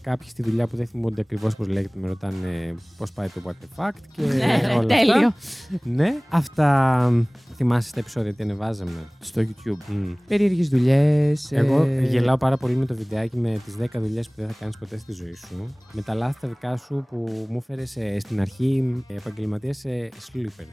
κάποιοι στη δουλειά που δεν θυμούνται ακριβώς πώς λέγεται με ρωτάνε πώς πάει το What the Fact και Ναι, ναι, όλα τέλειο. αυτά. ναι, αυτά θυμάσαι στα επεισόδια τι ανεβάζαμε; Στο YouTube. Μμ. Περίεργες δουλειές. Εγώ γελάω πάρα πολύ με το βιντεάκι με τις 10 δουλειές που δεν θα κάνεις ποτέ στη ζωή σου. Με τα λάθη τα δικά σου που μου έφερες στην αρχή επαγγελματία σε sleeper.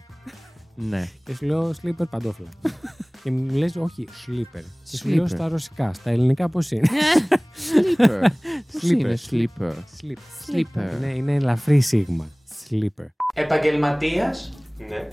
Ναι. Και σου λέω sleeper παντόφλα. και μου λες όχι, sleeper. Και σου λέω Sleeper. στα ρωσικά. Στα ελληνικά πώς είναι. Sleeper. Πώς Sleeper. είναι sleeper. Sleep. Sleeper. Ναι, είναι ελαφρύ σίγμα. Sleeper. Επαγγελματίας, Ναι.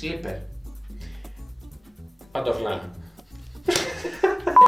sleeper. Παντοφλά.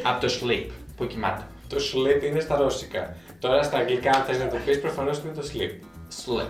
Από το sleep που κοιμάται. Το sleep είναι στα ρώσικα. Τώρα στα αγγλικά, αν θες να το πεις, προφανώς είναι το sleep. Sleep.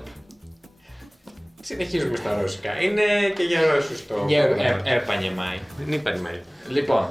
Συνεχίζουμε στα ρώσικα. Είναι και για Ρώσους το. Έπανιεμάι. Δεν είπα μάλλον. Λοιπόν,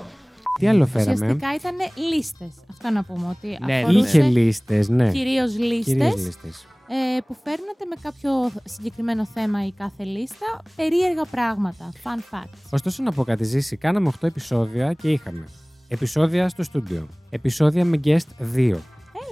Τι άλλο φέραμε; Ουσιαστικά ήταν λίστες. Αυτό να πούμε ότι Ναι, αφορούσε Είχε λίστες, ναι. κυρίως λίστες Κυρίως λίστες. ε, που φέρνατε με κάποιο συγκεκριμένο θέμα η κάθε λίστα περίεργα πράγματα. Fun facts. Ωστόσο, να πω κάτι, Ζήση. Κάναμε 8 επεισόδια και είχαμε επεισόδια στο στούντιο. Επεισόδια με guest 2.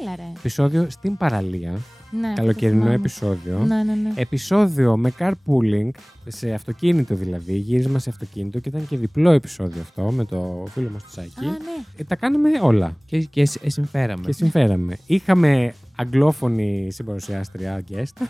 Έλα ρε. Επεισόδιο στην παραλία. Ναι, αυτό καλοκαιρινό θυμάμαι. επεισόδιο. Ναι, ναι, ναι. Επεισόδιο με carpooling, σε αυτοκίνητο δηλαδή, γύρισμα σε αυτοκίνητο και ήταν και διπλό επεισόδιο αυτό με το φίλο μας το Σάκη. Α, ναι. Ε, τα κάναμε όλα Και, και σ- ε, συμφέραμε. και συμφέραμε. Είχαμε αγγλόφωνη συμπαρουσιάστρια guest,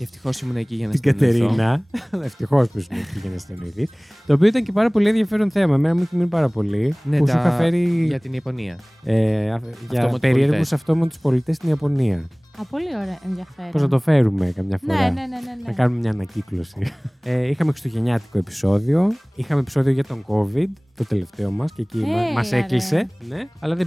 Και ευτυχώς ήμουν εκεί για να την συνεννοηθώ. Κατερίνα. Ευτυχώς που ήσουν εκεί για να συνεννοηθεί. Το οποίο ήταν και πάρα πολύ ενδιαφέρον θέμα. Εμένα μου είχε μείνει πάρα πολύ. Ναι, που σου τα- είχα φέρει Για την Ιαπωνία. ε, α- για Αυτόματους περίεργους πολιτές. αυτόματους πολιτές στην Ιαπωνία. Α, πολύ ωραία, ενδιαφέρον. Πώς να το φέρουμε καμιά φορά; Ναι, ναι, ναι, ναι, ναι. Να κάνουμε μια ανακύκλωση. ε, είχαμε χριστουγεννιάτικο επεισόδιο. Είχαμε επεισόδιο για τον COVID, το τελευταίο μας και εκεί Έλα, μα ρε. έκλεισε. Ναι, αλλά δεν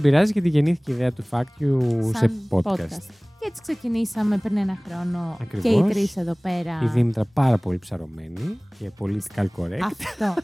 πειράζει γιατί γεννήθηκε η ιδέα του Fact You σε Σαν podcast. Και έτσι ξεκινήσαμε πριν ένα χρόνο Ακριβώς. και οι τρεις εδώ πέρα. Η Δήμητρα πάρα πολύ ψαρωμένη και political correct. Αυτό.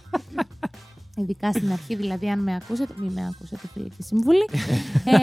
Ειδικά στην αρχή, δηλαδή, αν με ακούσετε, μην με ακούσετε, φιλική συμβουλή. ε,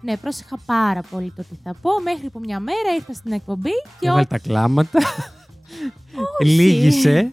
ναι, πρόσεχα πάρα πολύ το τι θα πω. Μέχρι που μια μέρα ήρθα στην εκπομπή και Έβαλε ό, τα κλάματα. Όχι. Λύγησε.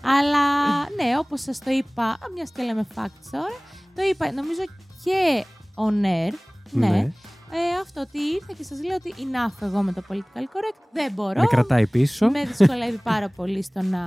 Αλλά ναι, όπως σας το είπα, μιας και λέμε facts τώρα, το είπα νομίζω και on air. Ναι. Ε, αυτό ότι ήρθα και σας λέω ότι enough εγώ με το political correct. Δεν μπορώ. Με κρατάει πίσω. Με δυσκολεύει πάρα πολύ στο να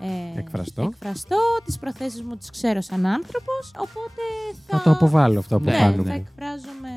ε, Εκφραστώ. εκφραστώ. Τις προθέσεις μου τις ξέρω σαν άνθρωπος, οπότε θα, Θα το αποβάλω αυτό που Ναι, ναι, κάνουμε. θα εκφράζομαι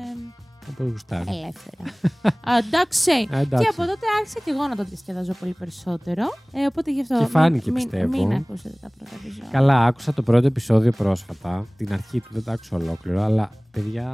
Όπω γουστάρω. ελεύθερα. Α, Εντάξει. Α, εντάξει. Και από τότε άρχισα και εγώ να το διασκεδάζω πολύ περισσότερο. Ε, οπότε γι' αυτό Και φάνηκε, μην, πιστεύω. Μην, μην ακούσετε τα πρώτα επεισόδια. Καλά, άκουσα το πρώτο επεισόδιο πρόσφατα. Την αρχή του δεν το άκουσα ολόκληρο, αλλά παιδιά,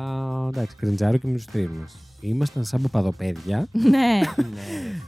εντάξει, κρεντζάρω και με τους τρει μας. Ήμασταν σαν παπαδοπαίδια. ναι.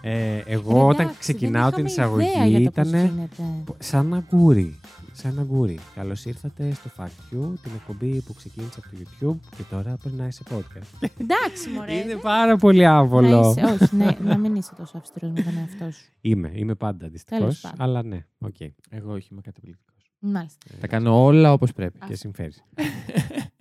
Ε, εγώ Ρε, όταν εντάξει, ξεκινάω δεν την είχαμε ιδέα εισαγωγή για το πώς ήταν γίνεται. σαν αγκούρι. Σαν αγκούρι. Καλώς ήρθατε στο Fact You, την εκπομπή που ξεκίνησε από το YouTube και τώρα περνάει σε podcast. Εντάξει, μωρέ. Είναι δεν- πάρα πολύ να άβολο. είσαι, όχι, ναι, να μην είσαι τόσο αυστηρός με τον εαυτό σου. Είμαι, είμαι πάντα δυστυχώς. Τέλος πάντων. Αλλά ναι, οκ. Εγώ όχι, είμαι καταπληκτικός. Μάλιστα. Τα κάνω όλα όπως πρέπει. Α. Και συμφέρει.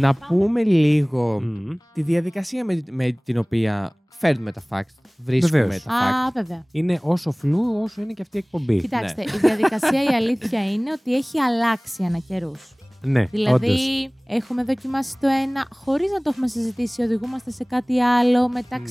Να πούμε λίγο Μμμ. τη διαδικασία με, με την οποία φέρνουμε τα facts. Βρίσκουμε Βεβαίως. τα facts. Α, βέβαια. Είναι όσο φλου όσο είναι και αυτή η εκπομπή. Κοιτάξτε, η διαδικασία η αλήθεια είναι ότι έχει αλλάξει ανά καιρούς. Ναι, Δηλαδή, όντως. έχουμε δοκιμάσει το ένα χωρίς να το έχουμε συζητήσει, οδηγούμαστε σε κάτι άλλο, μετά Ναι.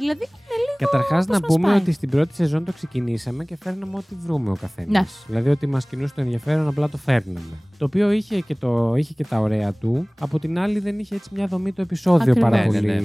Ξαναοργανωνό. Δηλαδή, Καταρχάς, πώς να μας πούμε πάει. ότι στην πρώτη σεζόν το ξεκινήσαμε και φέρναμε ό,τι βρούμε ο καθένας. Ναι. Δηλαδή, ότι μας κινούσε το ενδιαφέρον, απλά το φέρναμε. Το οποίο είχε και, το, είχε και τα ωραία του. Από την άλλη, δεν είχε έτσι μια δομή το επεισόδιο Ακριβώς. πάρα Ναι, πολύ ναι,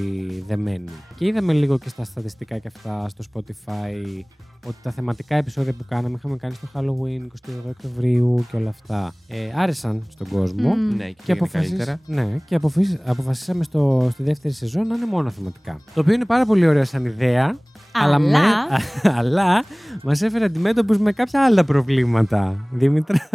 δεμένη. Και είδαμε λίγο και στα στατιστικά και αυτά στο Spotify ότι τα θεματικά επεισόδια που κάναμε είχαμε κάνει στο Halloween 22 Οκτωβρίου και όλα αυτά. Ε, άρεσαν στον κόσμο. Μμμ. Ναι, και, Και, πήγαινε αποφασίσ... καλύτερα. ναι, και αποφασίσ... αποφασίσαμε στο... στη δεύτερη σεζόν να είναι μόνο θεματικά. Το οποίο είναι πάρα πολύ ωραίο σαν ιδέα. Αλλά- με... αλλά μας έφερε αντιμέτωπους με κάποια άλλα προβλήματα. Δήμητρα.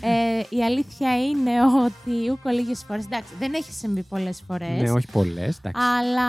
ε, η αλήθεια είναι ότι ούκο λίγες φορέ. Εντάξει, δεν έχει συμβεί πολλές φορές. ναι, όχι πολλές. εντάξει. Αλλά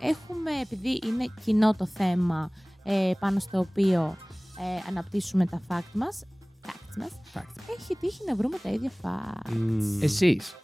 έχουμε, επειδή είναι κοινό το θέμα ε, πάνω στο οποίο ε, αναπτύσσουμε τα fact μας, facts μας, Facts. έχει τύχει να βρούμε τα ίδια facts. Μμμ. Εσείς.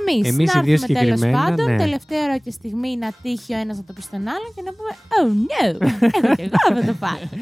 Εμείς, Εμείς να οι δύο έρθουμε τέλος συγκεκριμένα, πάντων, ναι. τελευταία ώρα και στιγμή να τύχει ο ένας να το πει στον άλλον και να πούμε Oh no, έχω και εγώ αυτό το fact.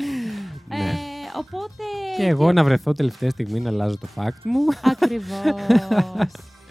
Ναι. ε, οπότε... Και εγώ να βρεθώ τελευταία στιγμή να αλλάζω το fact μου. Ακριβώς.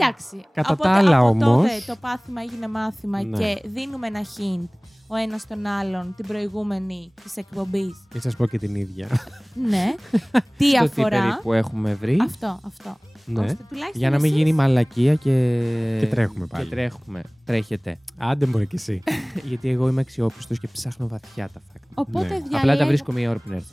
Εντάξει. Κατά οπότε, τα άλλα από όμως- τότε το πάθημα έγινε μάθημα Ναι. και δίνουμε ένα hint ο ένας τον άλλον την προηγούμενη της εκπομπής. Και σας πω και την ίδια. ναι. τι Στο τι αφορά; περίπου έχουμε βρει. Αυτό, αυτό. Ναι. Ώστε τουλάχιστον Για να μην εσείς- γίνει μαλακία και. Και τρέχουμε πάλι. Και τρέχουμε. Τρέχετε. Άντε μπορεί κι εσύ. Γιατί εγώ είμαι αξιόπιστος και ψάχνω βαθιά τα facts. Οπότε Ναι. διαλέγω... Απλά τα βρίσκω μία ώρα πριν έρθω.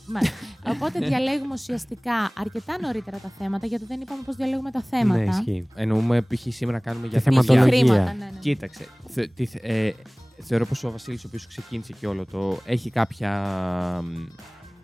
Μάλιστα. Οπότε διαλέγουμε ουσιαστικά αρκετά νωρίτερα τα θέματα, γιατί δεν είπαμε πώς διαλέγουμε τα ναι, θέματα. ισχύει. Εννοούμε π.χ. σήμερα κάνουμε για Και Ή για θεματολογία. χρήματα, ναι, ναι. Κοίταξε. θε- τι θε- ε, θεωρώ πως ο Βασίλης ο οποίος ξεκίνησε και όλο το έχει κάποια μ,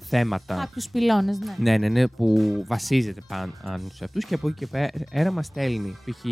θέματα. Κάποιους πυλώνες, ναι. Ναι, ναι, ναι, που βασίζεται πάνω σε αυτούς και από εκεί και πέρα μας στέλνει. Π.χ.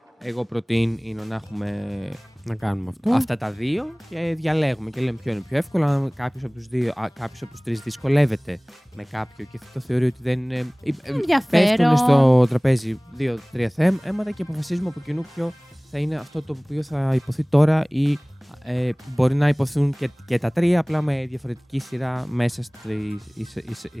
εγώ προτείνω να έχουμε Να κάνουμε αυτό. αυτά τα δύο και διαλέγουμε και λέμε ποιο είναι πιο εύκολο. Αν κάποιος από τους δύο, α, κάποιος από τους τρεις δυσκολεύεται με κάποιο και το θεωρεί ότι δεν είναι. ε, ε, Ενδιαφέρον. Πέφτουν στο τραπέζι δύο-τρία θέματα και αποφασίζουμε από κοινού ποιο θα είναι αυτό το οποίο θα υποθεί τώρα ή ε, μπορεί να υποθούν και, και τα τρία απλά με διαφορετική σειρά μέσα στη η, σε- η σε- η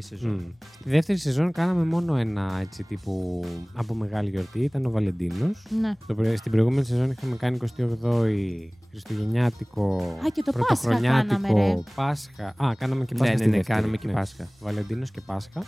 σεζόν. Μμ. Στη δεύτερη σεζόν κάναμε μόνο ένα έτσι τύπου από μεγάλη γιορτή. Ήταν ο Βαλεντίνος. ναι. Στην προηγούμενη σεζόν είχαμε κάνει 28η Χριστουγεννιάτικο. Α, και το Πάσχα Πρωτοχρονιάτικο, κάναμε, ρε. Πάσχα. Α, κάναμε και Ναι, Πάσχα. ναι, στη ναι, δεύτερη, κάνουμε και ναι. Πάσχα. Βαλεντίνος και Πάσχα.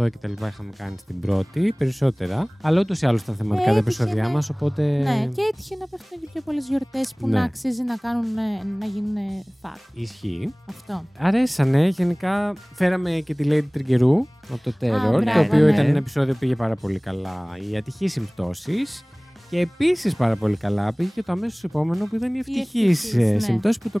28 και τα λοιπά είχαμε κάνει στην πρώτη, περισσότερα. Αλλά ούτως ή άλλως ήταν θεματικά Ε, τα έτυχε επεισόδια να- μας, οπότε. Ναι, και έτυχε να πέφτουν και πιο πολλές γιορτές που Ναι. να αξίζει να κάνουν ε, να γίνουν φακ. Ισχύει. Αυτό. Αρέσανε. Γενικά φέραμε και τη Lady Τριγκερού από το Terror, μπράβο, το οποίο ναι. ήταν ένα επεισόδιο που πήγε πάρα πολύ καλά. Οι ατυχείς συμπτώσεις. Και επίσης πάρα πολύ καλά πήγε και το αμέσως επόμενο που ήταν οι ευτυχεί ευτυχείς, ναι. συμπτώσεις που το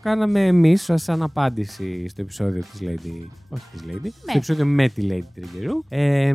κάναμε εμείς σαν απάντηση στο επεισόδιο της Lady. Όχι της Lady. Στο επεισόδιο με τη Lady Τριγκερού. Ε,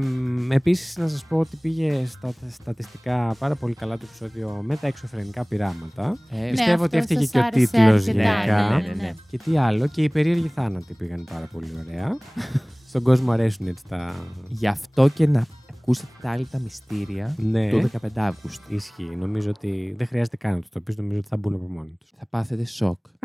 επίσης να σας πω ότι πήγε στα στατιστικά πάρα πολύ καλά το επεισόδιο με τα εξωφρενικά πειράματα. Ε, Πιστεύω αυτό ότι έφταιγε σας και ο άρεσε τίτλος αρκετά, γενικά. ναι, Ναι, ναι, ναι. Και τι άλλο, και οι περίεργοι θάνατοι πήγαν πάρα πολύ ωραία. Στον κόσμο αρέσουν έτσι τα. Γι' αυτό και να ακούσετε τα άλλη τα μυστήρια Ναι, του 15 Αύγουστου. ισχύει. Νομίζω ότι δεν χρειάζεται καν να τους το πεις, νομίζω ότι θα μπουν από μόνοι τους. Θα πάθετε σοκ.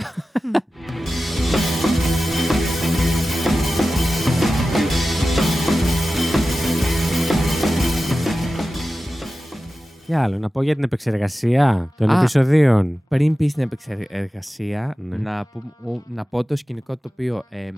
Τι άλλο, να πω για την επεξεργασία των Α. επεισοδίων. Πριν πεις στην επεξεργασία, Ναι. να, πω, ο- να πω το σκηνικό το οποίο ε,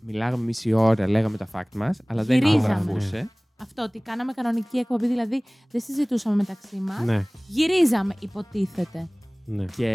μιλάγαμε μισή ώρα, λέγαμε τα fact μας, αλλά δεν Γυρίζαμε. ηχογραφούσε. Αυτό ότι κάναμε κανονική εκπομπή, δηλαδή δεν συζητούσαμε μεταξύ μας. Ναι, Γυρίζαμε, υποτίθεται. Ναι. Και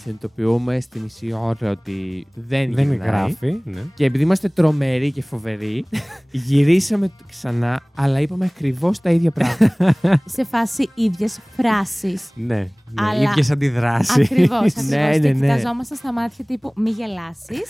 συνειδητοποιούμε στη μισή ώρα ότι δεν, Δεν γυρνάει. γράφει. Ναι. Και επειδή είμαστε τρομεροί και φοβεροί, γυρίσαμε ξανά, αλλά είπαμε ακριβώς τα ίδια πράγματα. σε φάση ίδιες φράσεις. ναι, ναι. Αλλά- ίδιες αντιδράσεις. Ακριβώς. Ναι, και ναι, ναι. κοιταζόμασταν στα μάτια τύπου Μη γελάσεις.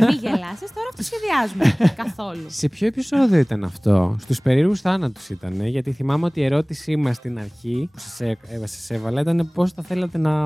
Μη γελάσεις. Τώρα αυτό σχεδιάζουμε. Καθόλου. Σε ποιο επεισόδιο ήταν αυτό, Στους περίεργους θάνατους ήταν, γιατί θυμάμαι ότι η ερώτησή μας στην αρχή που σας έβαλα ήταν πώς θα θέλατε να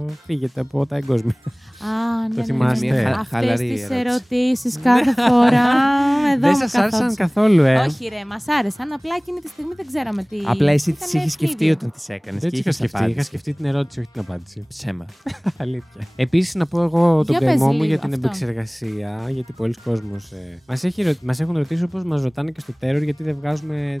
φύγετε από τα εγκόσμια. Α, ναι, ναι, θυμάστε. ναι, ναι. Μια χα- Αυτές χαλαρή τις ερώτηση. ερωτήσεις κάθε φορά. Εδώ Δεν μου σας άρεσαν καθόντουσαν. καθόλου, ε; Όχι, ρε, μας άρεσαν. Απλά εκείνη τη στιγμή δεν ξέραμε τι. Απλά εσύ Ήταν τι είχες σκεφτεί ευνίδιο. όταν τις έκανες. Δεν τις είχα σκεφτεί. Είχα σκεφτεί την ερώτηση, όχι την απάντηση. Ψέμα. Αλήθεια. Επίσης, να πω εγώ τον Για πες καημό μου λίγο για την αυτό. επεξεργασία, γιατί πολλοί κόσμος ε, μας, έχει, ρω- μας έχουν ρωτήσει όπως μας ρωτάνε και στο Terror γιατί δεν βγάζουμε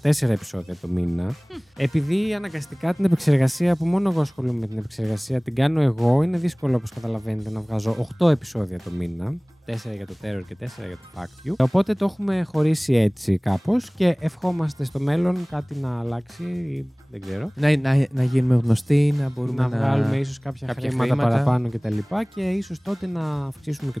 τέσσερα επεισόδια το μήνα. Επειδή αναγκαστικά την επεξεργασία που μόνο εγώ ασχολούμαι με την επεξεργασία την κάνω εγώ, είναι δύσκολο όπως καταλαβαίνετε να βγάζω 8 επεισόδια το μήνα. 4 για το Terror και 4 για το Fact You. Οπότε το έχουμε χωρίσει έτσι κάπως και ευχόμαστε στο μέλλον κάτι να αλλάξει ή δεν ξέρω. Να, να, να γίνουμε γνωστοί, να μπορούμε να, να, βγάλουμε ίσως κάποια, κάποια χρήματα, χρήματα. παραπάνω κτλ. Και, τα λοιπά και ίσως τότε να αυξήσουμε και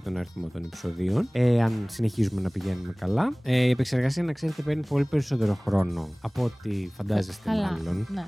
τον αριθμό των επεισοδίων, ε, αν συνεχίζουμε να πηγαίνουμε καλά. Ε, η επεξεργασία, να ξέρετε, παίρνει πολύ περισσότερο χρόνο από ό,τι φαντάζεστε Καλά. μάλλον. Ναι.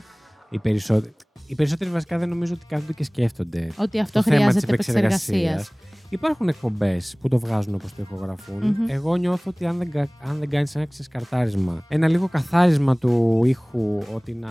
Οι περισσότεροι, οι περισσότεροι βασικά δεν νομίζω ότι κάθονται και σκέφτονται Ότι αυτό το θέμα της χρειάζεται επεξεργασίας. Επεξεργασίας. Υπάρχουν εκπομπές που το βγάζουν όπως το ηχογραφουν Μμμ. Εγώ νιώθω ότι αν δεν, κα- αν δεν κάνεις ένα ξεσκαρτάρισμα, ένα λίγο καθάρισμα του ήχου, ότι να,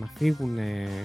να φύγουν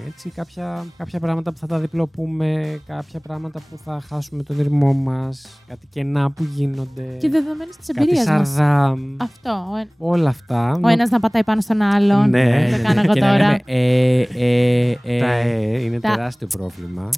έτσι κάποια, κάποια πράγματα που θα τα διπλοπούμε, κάποια πράγματα που θα χάσουμε τον ρυθμό μας, κάτι κενά που γίνονται. Και δεδομένη της κάτι εμπειρίας μας. σαρδάμ. Αυτό. Ο, ε- Όλα αυτά. ο ένας να πατάει πάνω στον άλλον. Ναι, το ναι, κάνω εγώ και να τώρα. λέμε, ε, ε, ε, Τα ε είναι Τα- τεράστιο πρόβλημα.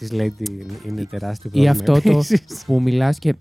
Της Lady είναι τεράστιο Ή πρόβλημα. αυτό το επίσης. που μιλάς και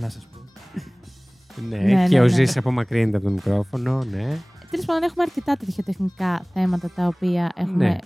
να σας πω. Ναι, Ναι, και ναι, ο ναι. Ζής απομακρύνεται από το μικρόφωνο, ναι. Τέλος πάντων, έχουμε αρκετά τέτοια τεχνικά θέματα τα οποία έχουμε Ναι.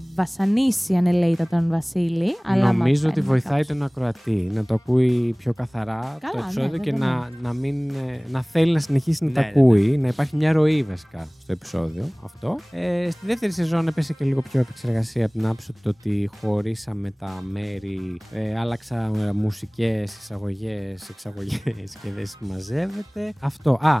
Βασανίσει ανελαίητα τον Βασίλη. Αλλά άμα Νομίζω ότι φέρνει βοηθάει κάποιος- τον ακροατή να το ακούει πιο καθαρά το Καλά, επεισόδιο ναι, και βέβαια. να, να, μην, ε, να θέλει να συνεχίσει να Ναι, τα ναι, ακούει, να υπάρχει μια ροή βασικά στο επεισόδιο αυτό. Ε, στη δεύτερη σεζόν έπεσε και λίγο πιο επεξεργασία από την άποψη του ότι χωρίσαμε τα μέρη, ε, άλλαξα μουσικές, εισαγωγές, εξαγωγές και δεν συμμαζεύεται. Αυτό. Α,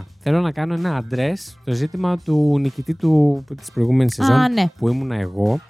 θέλω να κάνω ένα αντρές το ζήτημα του νικητή του, της προηγούμενης σεζόν Α, ναι. που ήμουνα εγώ.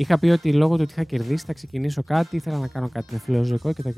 Είχα πει ότι λόγω του ότι είχα κερδίσει θα ξεκινήσω κάτι, ήθελα να κάνω κάτι με φιλοζωικό κτλ.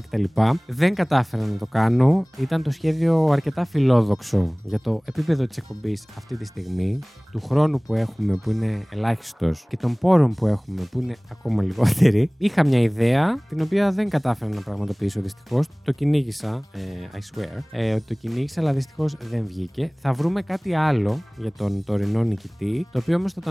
κτλ. Δεν κατάφερα να το κάνω. Ήταν το σχέδιο αρκετά φιλόδοξο για το επίπεδο της εκπομπής αυτή τη στιγμή, του χρόνου που έχουμε που είναι ελάχιστος και των πόρων που έχουμε που είναι ακόμα λιγότεροι. Είχα μια ιδέα την οποία δεν κατάφερα να πραγματοποιήσω δυστυχώς. Το κυνήγησα, ε, I swear, ε, ότι το κυνήγησα, αλλά δυστυχώς δεν βγήκε. Θα βρούμε κάτι άλλο για τον τωρινό νικητή, το οποίο όμως θα το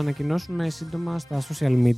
ανακοινώσουμε σύντομα στα social media,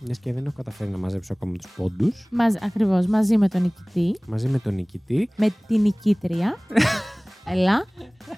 μιας και δεν έχω καταφέρει να μαζέψω ακόμα τους πόντους. Μαζ, ακριβώς, μαζί με τον νικητή, Μαζί με τον νικητή. με την νικήτρια. Ελά,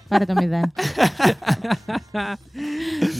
πάρε το μηδέν.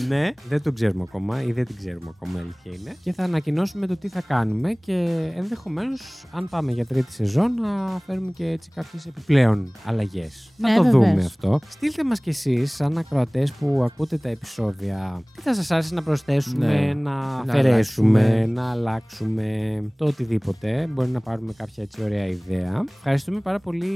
ναι, δεν το ξέρουμε ακόμα ή δεν την ξέρουμε ακόμα, η αλήθεια είναι. Και θα ανακοινώσουμε το τι θα κάνουμε και ενδεχομένως, αν πάμε για τρίτη σεζόν, να φέρουμε και έτσι κάποιες επιπλέον αλλαγές. Ναι, θα το βεβαίως. δούμε αυτό. Στείλτε μας κι εσείς, σαν ακροατές που ακούτε τα επεισόδια, τι θα σας άρεσε να προσθέσουμε, Ναι. να Να αφαιρέσουμε, αλλάξουμε. να αλλάξουμε το οτιδήποτε. Μπορεί να πάρουμε κάποια έτσι ωραία ιδέα. Ευχαριστούμε πάρα πολύ.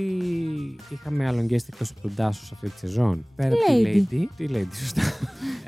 Είχαμε άλλον guest εκτό από τον Τάσο σε αυτή τη σεζόν. Πέρα από τη Lady. Lady. Τι λέει, τι σωστά.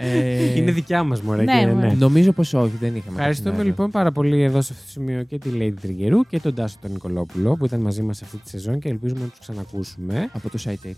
Ε, Είναι δικιά μας μωρέ. Ναι, και, μωρέ. Νομίζω πως όχι, δεν είχαμε. Ευχαριστούμε κάποιον άλλο. λοιπόν πάρα πολύ εδώ σε αυτό το σημείο και τη Lady Τριγερού και τον Τάσο τον Νικολόπουλο που ήταν μαζί μας αυτή τη σεζόν και ελπίζουμε να τους ξανακούσουμε. Από το site.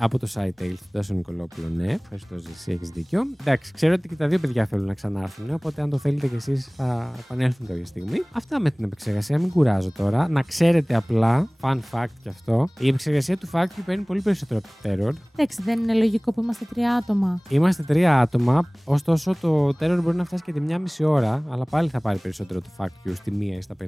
Από το site Tales, τον Τάσο Νικολόπουλο, ναι. Ευχαριστώ, Ζήση, έχεις δίκιο. Εντάξει, ξέρω ότι και τα δύο παιδιά θέλουν να ξανάρθουν, οπότε αν το θέλετε κι εσείς θα επανέλθουν κάποια στιγμή. Αυτά με την επεξεργασία, μην κουράζω τώρα. Να ξέρετε απλά, fun fact κι αυτό, η επεξεργασία του fact παίρνει πολύ περισσότερο από το terror. Εντάξει, δεν είναι λογικό που είμαστε τρία άτομα. Είμαστε τρία άτομα, ωστόσο το terror μπορεί να φτάσει και τη μία μισή ώρα, αλλά πάλι θα πάρει περισσότερο το fact you στη μία ή στα 50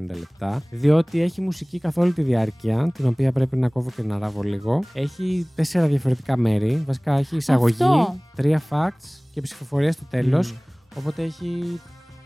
λεπτά, διότι έχει μουσική καθ' όλη τη διάρκεια, την οποία πρέπει να κόβω και να ράβω λίγο. Έχει τέσσερα διαφορετικά μέρη. Βασικά έχει εισαγωγή, Αυτό. τρία facts και ψηφοφορία στο τέλος. Μμμ. Οπότε έχει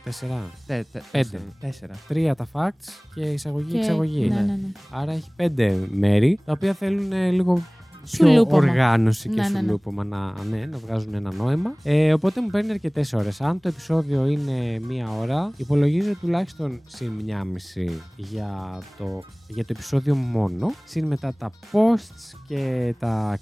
τέσσερα. Τε- τε- Πέντε. τέσσερα. Τέσσερα. Τρία τα facts και εισαγωγή Και- εξαγωγή. Ναι, ναι, ναι. Άρα έχει πέντε μέρη, τα οποία θέλουν ε, λίγο πιο Σουλούπομα. οργάνωση και Ναι, ναι, ναι. σουλούπομα να, ναι, να βγάζουν ένα νόημα. Ε, οπότε μου παίρνει αρκετές ώρες. Αν το επεισόδιο είναι μία ώρα, υπολογίζω τουλάχιστον συν μία μισή για το, για το επεισόδιο μόνο. Συν μετά τα posts και τα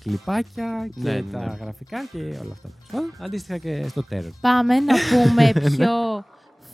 κλιπάκια και Ναι, ναι, τα ναι. γραφικά και όλα αυτά. τέλος πάντων. Αντίστοιχα και στο τέλο. Πάμε να πούμε ποιο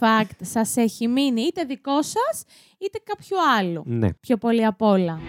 fact σας έχει μείνει, είτε δικό σας, είτε κάποιο άλλο. Ναι. Πιο πολύ απ' όλα.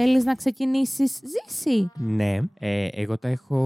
Θέλεις να ξεκινήσεις ζήσει. Ναι. Ε, εγώ τα έχω.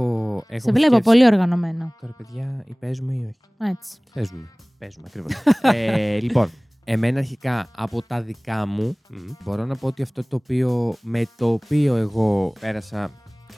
έχω Σε βλέπω σκέψει. πολύ οργανωμένο. Τώρα, παιδιά, ή παίζουμε ή όχι. Έτσι. Παίζουμε. Παίζουμε ακριβώς. ε, λοιπόν, εμένα αρχικά από τα δικά μου Μμ. μπορώ να πω ότι αυτό το οποίο με το οποίο εγώ πέρασα,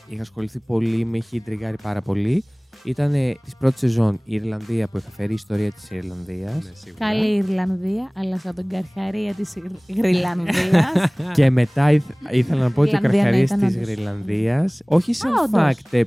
είχα ασχοληθεί πολύ, με είχε τριγκάρει πάρα πολύ. Ήταν της πρώτης σεζόν η Ιρλανδία που είχα φέρει η ιστορία της Ιρλανδίας. Ναι, σίγουρα. Καλή Ιρλανδία, αλλά σαν τον καρχαρία της Γρ- Γρυλανδίας. και μετά ήθ- ήθελα να πω ότι ο Ιρλανδία, ναι, καρχαρίας ήταν της όντως. Γρυλανδίας, όχι σαν Α, όντως. fact, ε,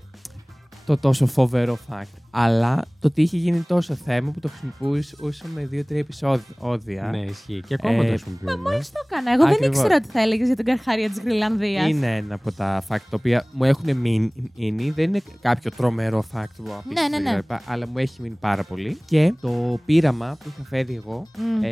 το τόσο φοβερό fact, αλλά το ότι είχε γίνει τόσο θέμα που το χρησιμοποιούσαμε δύο-τρία επεισόδια. Ναι, ισχύει. Και ακόμα Ε, το χρησιμοποιούμε. Μόλις το έκανα. Εγώ δεν Ακριβώς. ήξερα ότι θα έλεγες για τον καρχαρία της Γρυλανδίας. Είναι ένα από τα fact τα οποία μου έχουν μείνει. Δεν είναι κάποιο τρομερό fact που απίστευτο ναι, ναι. κτλ, Αλλά μου έχει μείνει πάρα πολύ. Και το πείραμα που είχα φέρει εγώ. Μμ. Ε,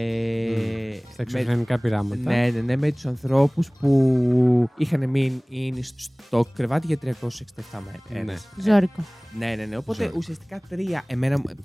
Στα με- εξωφρενικά πειράματα. ναι, ναι, ναι, με τους ανθρώπους που είχαν μείνει στο κρεβάτι για 367 μέρες. Ναι. Ζόρικο. Ναι, ναι, ναι. Οπότε Ζόρικο. Ουσιαστικά τρία. Εμένα, μου-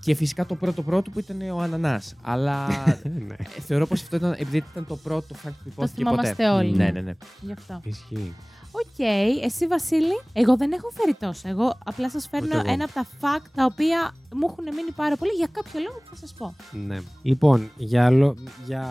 και φυσικά το πρώτο πρώτο που ήταν ο Ανανάς. Αλλά ναι. ε, θεωρώ πως αυτό ήταν επειδή ήταν το πρώτο fact που ειπώθηκε θυμόμαστε ποτέ. όλοι, Ναι, ναι. ναι, ναι. Γι' αυτό. Ισχύει. Οκ, εσύ Βασίλη, εγώ δεν έχω φέρει τόσα. Εγώ απλά σας φέρνω Ούτε εγώ. ένα από τα fact τα οποία μου έχουν μείνει πάρα πολύ για κάποιο λόγο που θα σας πω. Ναι. Λοιπόν, για, λο... για,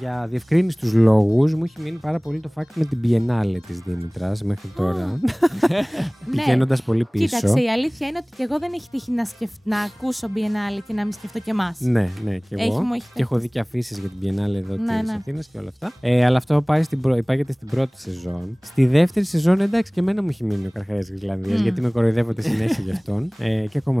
για διευκρίνηση τους λόγους, μου έχει μείνει πάρα πολύ το fact με την Biennale της Δήμητρας μέχρι τώρα. Πηγαίνοντας πολύ πίσω. Κοίταξε, η αλήθεια είναι ότι και εγώ δεν έχει τύχει να, σκεφ... να ακούσω Biennale και να μην σκεφτώ και εμάς. Ναι, ναι, και εγώ. Έχει, μου έχει Και έχω δει και αφήσεις για την Biennale εδώ Ναι, της ναι. Αθήνας και όλα αυτά. Ε, αλλά αυτό πάει στην προ... υπάγεται στην πρώτη σεζόν. Στη δεύτερη σεζόν, εντάξει, και εμένα μου έχει μείνει ο Καρχαρίας τη Γλανδία, Μμ. γιατί με κοροϊδεύονται συνέχεια γι' αυτόν. Ε, και ακόμα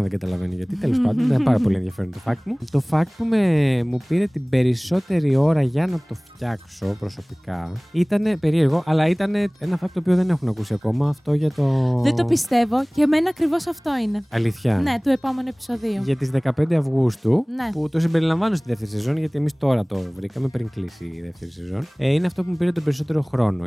δεν καταλαβαίνω γιατί. Τέλος πάντων, είναι πάρα πολύ ενδιαφέρον το fact μου. Το fact που με, μου πήρε την περισσότερη ώρα για να το φτιάξω προσωπικά ήταν περίεργο, αλλά ήταν ένα fact το οποίο δεν έχουν ακούσει ακόμα. Αυτό για το. Δεν το πιστεύω και εμένα ακριβώς αυτό είναι. Αλήθεια. Ναι, του επόμενου επεισοδίου. Για τις 15 Αυγούστου, Ναι. που το συμπεριλαμβάνω στη δεύτερη σεζόν, γιατί εμείς τώρα το βρήκαμε πριν κλείσει η δεύτερη σεζόν. Ε, είναι αυτό που μου πήρε τον περισσότερο χρόνο.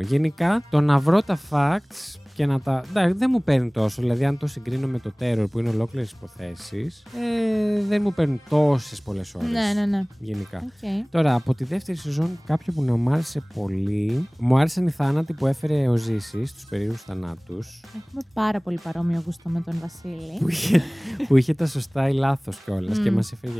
Γενικά, το να βρω τα facts και να τα. Εντάξει, δεν μου παίρνει τόσο. Δηλαδή, αν το συγκρίνω με το Terror που είναι ολόκληρες υποθέσεις, ε, δεν μου παίρνουν τόσες πολλές ώρες. Ναι, ναι, ναι. Γενικά. Οκ. Τώρα, από τη δεύτερη σεζόν, κάποιο που να μου άρεσε πολύ. Μου άρεσαν οι θάνατοι που έφερε ο Ζήσης, τους περίεργους θανάτους. Έχουμε πάρα πολύ παρόμοιο γούστο με τον Βασίλη. που, είχε, που είχε τα σωστά ή λάθος κιόλας. Μμ. Και μας έφερε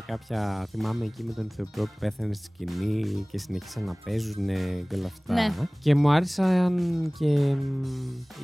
κάποια. Θυμάμαι εκεί με τον ηθοποιό που πέθανε στη σκηνή και συνέχισαν να παίζουν και όλα αυτά. Ναι. Και μου άρεσαν και μ,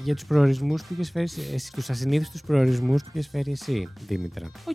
για τους προορισμούς που είχες φέρει. Εσύ, τους ασυνήθιστους προορισμούς που είχες φέρει εσύ, Δήμητρα. Οκ.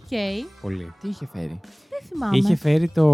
Πολύ. Τι είχε φέρει; Δεν θυμάμαι. Είχε φέρει το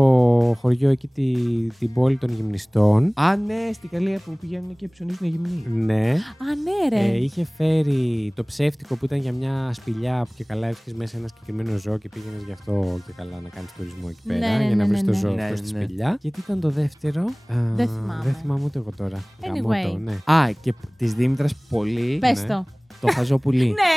χωριό εκεί, τη, την πόλη των γυμνιστών. Α, ναι, στη Γαλλία που πηγαίνουν και ψωνίζουν γυμνοί. Ναι. Α, ναι, ρε. Ε, είχε φέρει το ψεύτικο που ήταν για μια σπηλιά που και καλά έβρισκες μέσα ένα συγκεκριμένο ζώο και πήγαινες γι' αυτό και καλά να κάνεις τουρισμό εκεί πέρα. Ναι, ναι, για να ναι, βρεις ναι, το ναι. ζώο Ναι, αυτός στη ναι. σπηλιά. Και τι ήταν το δεύτερο; Α, Δεν θυμάμαι. Δεν θυμάμαι ούτε εγώ τώρα. Anyway. Γαμώ το, ναι. Α, και της Δήμητρας πολύ. Πες ναι. το. Το χαζό πουλί. ναι,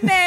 ναι.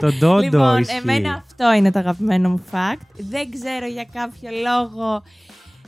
Το ντόντο λοιπόν, ισχύει. εμένα αυτό είναι το αγαπημένο μου fact. Δεν ξέρω για κάποιο λόγο.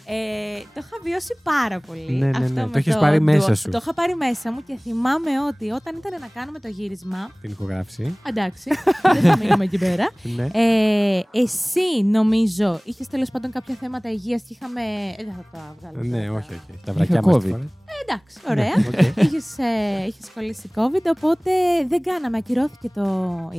Ε, το είχα βιώσει πάρα πολύ. Ναι, ναι, αυτό ναι. με Το έχεις πάρει μέσα σου. Το είχα πάρει μέσα μου και θυμάμαι ότι όταν ήταν να κάνουμε το γύρισμα. Την ηχογράφηση. Εντάξει, δεν θα μείνουμε εκεί πέρα. ναι. Ε, εσύ νομίζω είχες τέλος πάντων κάποια θέματα υγείας και είχαμε. Ε, δεν θα τα βγάλω. ναι, τώρα. όχι, όχι. Τα βρακιά μας COVID. τη φορά. Ε, εντάξει, ωραία. Ναι, οκ. Είχες, ε, είχες κολλήσει COVID, οπότε δεν κάναμε. Ακυρώθηκε το η Και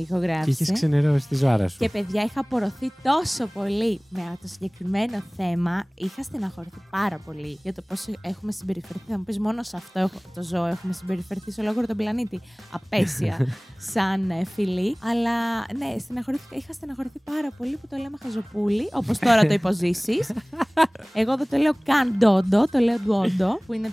ηχογράφηση. είχες ξενερώσει τη ζωάρα σου. Και παιδιά, είχα απορροφηθεί τόσο πολύ με το συγκεκριμένο θέμα. Είχα στεναχωρηθεί πάρα πολύ για το πώς έχουμε συμπεριφερθεί. Θα μου πεις μόνο σε αυτό έχω- το ζώο έχουμε συμπεριφερθεί σε ολόκληρο τον πλανήτη. Απαίσια σαν ε, φυλή. Αλλά ναι, στεναχωρήθηκα. Είχα στεναχωρηθεί πάρα πολύ που το λέμε χαζοπούλι, όπως τώρα το υποζήσεις. Εγώ δεν το λέω καν ντόντο, το λέω ντουόντο, που είναι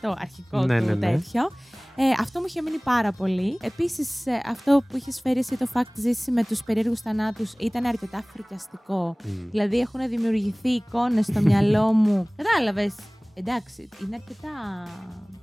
το αρχικό Ναι, του ναι, ναι. τέτοιο. Ε, αυτό μου είχε μείνει πάρα πολύ. Επίσης, αυτό που είχες φέρει εσύ το fact ζήσει με τους περίεργους θανάτους ήταν αρκετά φρικιαστικό. Μμ. Δηλαδή, έχουν δημιουργηθεί εικόνες στο μυαλό μου. Κατάλαβες. Εντάξει, είναι αρκετά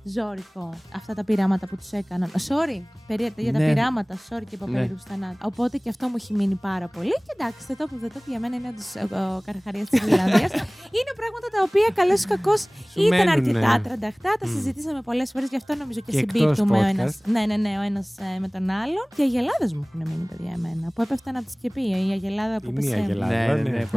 ζώρικο αυτά τα πειράματα που τους έκαναν. Sorry, περί, για τα Ναι. πειράματα. Sorry και είπα Ναι. περίεργου θανάτου. Οπότε και αυτό μου έχει μείνει πάρα πολύ. Και εντάξει, δεν το που δεν το για μένα είναι όντως ο, ο Καρχαρίας της Γρυλανδία. είναι πράγματα τα οποία καλώ ή κακώ Σου ήταν μένουνε. αρκετά τρανταχτά. Τα Μμ. συζητήσαμε πολλές φορές, γι' αυτό νομίζω και, Και εκτός συμπίπτουμε ο podcast. ένα. Ναι, ναι, ναι, ο ένας με τον άλλον. Και οι αγελάδες μου έχουν μείνει, παιδιά, εμένα. Που έπεφταν από τη σκεπή. Η αγελάδα που Η μία έπεσε. αγελάδα. Ναι, ναι, ναι. ναι, που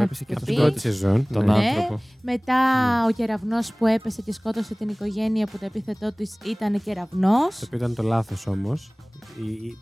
έπεσε και Στην στο Στην πρώτη σεζόν. Τον ναι. Ναι. άνθρωπο. Μετά Ναι. ο κεραυνός που έπεσε και σκότωσε την οικογένεια που το επίθετό τη ήταν κεραυνό. Το οποίο ήταν το λάθος όμως.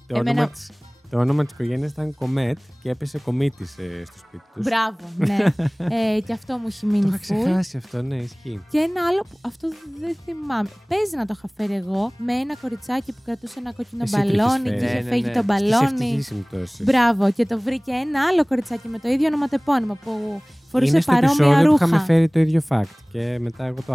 Το, Εμένα- όνομα της, το όνομα της οικογένειας ήταν Κομέτ και έπεσε κομίτης ε, στο σπίτι τους. Μπράβο, ναι. ε, και αυτό μου έχει Το μείνει είχα full. ξεχάσει αυτό, ναι, ισχύει. Και ένα άλλο που αυτό δεν θυμάμαι. Παίζει να το είχα φέρει εγώ με ένα κοριτσάκι που κρατούσε ένα κόκκινο Εσύ το είχες μπαλόνι φέρει. και είχε Ναι, ναι, φέγει ναι. το Στις μπαλόνι. ευτυχείς συμπτώσεις. Μπράβο, και το βρήκε ένα άλλο κοριτσάκι με το ίδιο ονοματεπώνυμο που φορούσε Είναι στο παρόμοια επεισόδιο που ρούχα. είχαμε φέρει το ίδιο fact και μετά εγώ το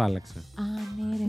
άλλαξα. Α,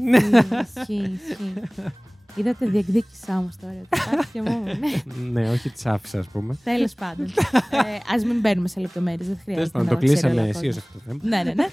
ναι, ρε φίλε, ισχύει, ισχύει. Είδατε, διεκδίκησα όμω τώρα. Κάτι και μου. Ναι, ναι, όχι της άφησα, ας πούμε. τέλος πάντων. ε, Α μην μπαίνουμε σε λεπτομέρειες, δεν Τέλος χρειάζεται. πάντων, να το κλείσαμε ξέρει όλο ο εσύ κόσμος. αυτό το θέμα. Ναι, ναι, ναι.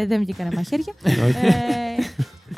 Ε, δεν βγήκανε μαχαίρια. Όχι. ε,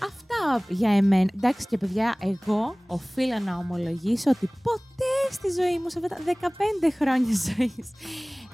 αυτά για εμένα. Εντάξει και παιδιά, εγώ οφείλω να ομολογήσω ότι ποτέ στη ζωή μου, σε αυτά τα 15 χρόνια ζωής.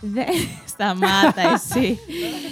Δεν. Σταμάτα εσύ.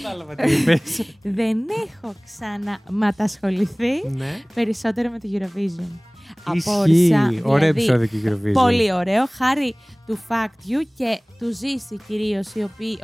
Κατάλαβα τι είπες. δεν έχω ξαναματασχοληθεί Ναι. περισσότερο με τη Eurovision. Απόρρισα. Ισχύει. Ωραίο Δηλαδή, επεισόδιο και η Eurovision. Πολύ ωραίο. Χάρη του Fact You και του Ζήση κυρίως,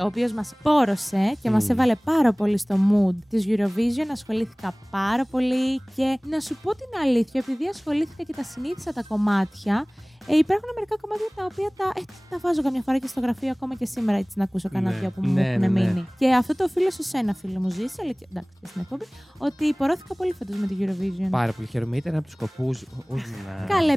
ο οποίος μας πόρωσε και μας Μμμ. έβαλε πάρα πολύ στο mood της Eurovision. Ασχολήθηκα πάρα πολύ και να σου πω την αλήθεια, επειδή ασχολήθηκα και τα συνήθισα τα κομμάτια, ε, υπάρχουν μερικά κομμάτια τα οποία τα, ε, τα βάζω καμιά φορά και στο γραφείο ακόμα και σήμερα έτσι να ακούσω κανένα Ναι. δυο που μου Ναι, έχουν ναι, ναι. μείνει. Και αυτό το οφείλω σε σένα, φίλο μου, Ζήση, αλλά και, εντάξει, και στην εκπομπή, ότι πορώθηκα πολύ φέτος με την Eurovision. Πάρα πολύ χαίρομαι. Ήταν από τους σκοπούς μου να. Καλέ,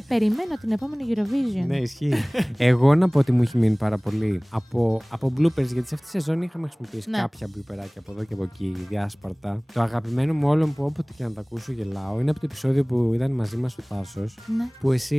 περιμένω την επόμενη Eurovision. Ναι, ισχύει. Εγώ να πω ότι μου έχει μείνει πάρα πολύ από, από bloopers, γιατί σε αυτή τη σεζόν είχαμε χρησιμοποιήσει Ναι. κάποια μπλουπεράκια από εδώ και από εκεί, διάσπαρτα. Το αγαπημένο μου όλων που όποτε και να τα ακούσω γελάω είναι από το επεισόδιο που ήταν μαζί μας ο Τάσος. Ναι. Που εσύ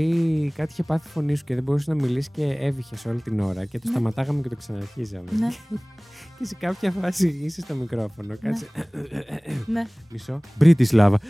κάτι είχε πάθει φωνή σου και δεν μπορούσες να μιλήσεις και έβηχες όλη την ώρα και το Ναι. σταματάγαμε και το ξαναρχίζαμε. Ναι. και σε κάποια φάση είσαι στο μικρόφωνο. Κάτσε. ναι. Μισό. Biti zdrava.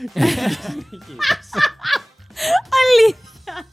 Αλήθεια.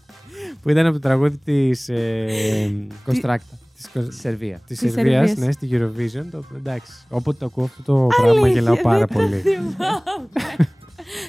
που ήταν από το τραγούδι της. Ε, Κονστράκτα. της Κο- Στη Σερβίας. Της Της Σερβίας, Σερβίας. ναι, στη Eurovision. Το, εντάξει. Όποτε το ακούω αυτό το πράγμα γελάω Αλήθεια, πάρα δεν το πολύ. θυμάμαι.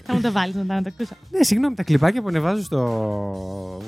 Θα μου το βάλεις μετά να το ακούσω. ναι, συγγνώμη, τα κλιπάκια που ανεβάζω στο.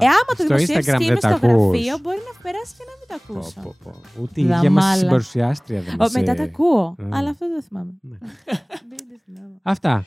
Ε, άμα το στο δημοσιεύσεις Instagram και δεν είμαι τα στο ακούς. γραφείο, μπορεί να περάσει και να μην το Πω, ακούσω. πω, πω. Ούτε η ίδια μας Δαμάλα. συμπαρουσιάστρια δεν Ω, μας, μετά ε, τα ακούω, ε. αλλά αυτό δεν το θυμάμαι. Ναι. Δεν το θυμάμαι. Αυτά.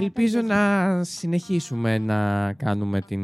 Ελπίζω να συνεχίσουμε να κάνουμε την,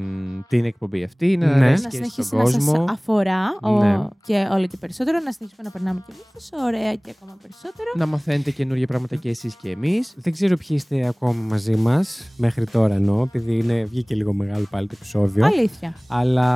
την εκπομπή αυτή, να Ναι. αρέσει Να και συνεχίσει στον να σας κόσμο. αφορά ο- Ναι. και όλο και περισσότερο, να συνεχίσουμε να περνάμε και εμείς τόσο ωραία και ακόμα περισσότερο. Να μαθαίνετε καινούργια πράγματα και εσείς και εμείς. Δεν ξέρω ποιοι είστε ακόμα μαζί μας, μέχρι τώρα εννοώ, επειδή είναι, βγήκε λίγο μεγάλο πάλι το επεισόδιο. Αλήθεια. Αλλά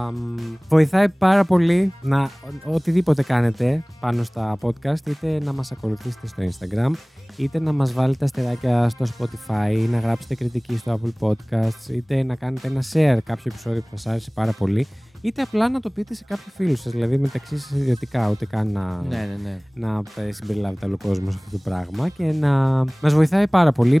μ, βοηθάει πάρα πολύ να ο- οτιδήποτε κάνετε πάνω στα podcast, είτε να μας ακολουθήσετε στο Instagram, είτε να μας βάλετε αστεράκια στο Spotify, ή να γράψετε κριτική στο Apple Podcasts, είτε να κάνετε ένα share κάποιο επεισόδιο που σας άρεσε πάρα πολύ, είτε απλά να το πείτε σε κάποιο φίλο σας, δηλαδή μεταξύ σας ιδιωτικά, ούτε καν να, Ναι, ναι, ναι. να ε, συμπεριλάβετε άλλο κόσμο σε αυτό το πράγμα και να μας βοηθάει πάρα πολύ,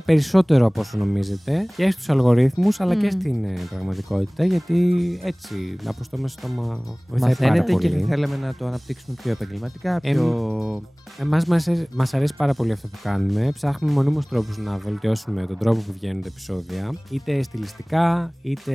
περισσότερο από όσο νομίζετε, και στους αλγορίθμους αλλά και Μμ. στην ε, πραγματικότητα, γιατί έτσι, από στο μέσα στόμα βοηθάει πάρα Μαθαίνετε πολύ. και θα θέλαμε να το αναπτύξουμε πιο επαγγελματικά, Εμ, πιο... Εμάς μας, αρέσει- μας αρέσει πάρα πολύ αυτό που κάνουμε. Ψάχνουμε μονίμως τρόπους να βελτιώσουμε τον τρόπο που βγαίνουν τα επεισόδια. Είτε στιλιστικά, είτε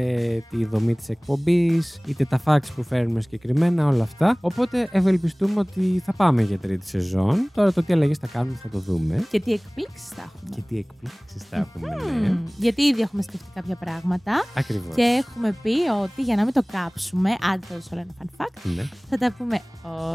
τη δομή της εκπομπής, είτε τα facts που φέρνουμε συγκεκριμένα, όλα αυτά. Οπότε ευελπιστούμε ότι θα πάμε για τρίτη σεζόν. Τώρα το τι αλλαγές θα κάνουμε θα το δούμε. Και τι εκπλήξεις θα έχουμε. Και τι εκπλήξεις θα έχουμε, ναι. Μμμ. Γιατί ήδη έχουμε σκεφτεί κάποια πράγματα Ακριβώς. και έχουμε πει ότι για να μην το κάψουμε, άντε θα δώσω όλο ένα fun fact, Ναι. θα τα πούμε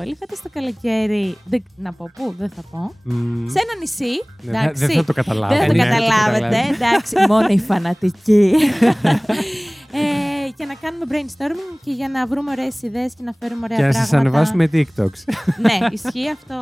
όλοι φέτος το καλοκαίρι. Δεν, να πω πού, δεν θα πω. Μμμ. Σε ένα νησί. Ναι, δεν- εντάξει. δεν θα το καταλάβω. Δεν θα το Ναι, καταλάβετε, δεν το εντάξει, μόνο οι φανατικοί. ε, και να κάνουμε brainstorming και για να βρούμε ωραίες ιδέες και να φέρουμε ωραία Και να πράγματα. σας ανεβάσουμε TikToks. ναι, ισχύει αυτό.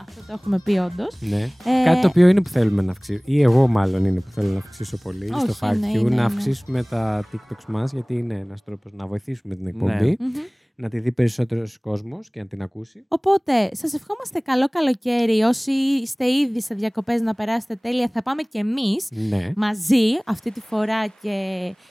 Αυτό το έχουμε πει όντως. ναι. Ε, Κάτι το οποίο είναι που θέλουμε να αυξήσουμε. Ή εγώ, μάλλον, είναι που θέλω να αυξήσω πολύ. Όχι, στο Fact ναι, You, είναι, να ναι. αυξήσουμε τα TikToks μας, γιατί είναι ένας τρόπος να βοηθήσουμε την εκπομπή. Μμμ. Να τη δει περισσότερος κόσμος και να την ακούσει. Οπότε, σας ευχόμαστε καλό καλοκαίρι. Όσοι είστε ήδη σε διακοπές να περάσετε τέλεια, θα πάμε κι εμείς Ναι. μαζί αυτή τη φορά και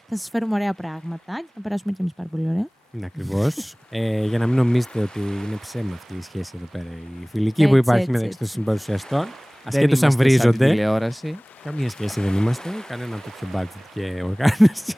θα σας φέρουμε ωραία πράγματα. Και θα περάσουμε κι εμείς πάρα πολύ ωραία. Ναι, ακριβώς. ε, για να μην νομίζετε ότι είναι ψέμα αυτή η σχέση εδώ πέρα. Η φιλική που Έτσι, υπάρχει έτσι, μεταξύ έτσι. των συμπαρουσιαστών. Δεν Ασχέτως αν είμαστε σαν την βρίζονται. τηλεόραση. Καμία σχέση δεν είμαστε. Κανένα τέτοιο budget και οργάνωση.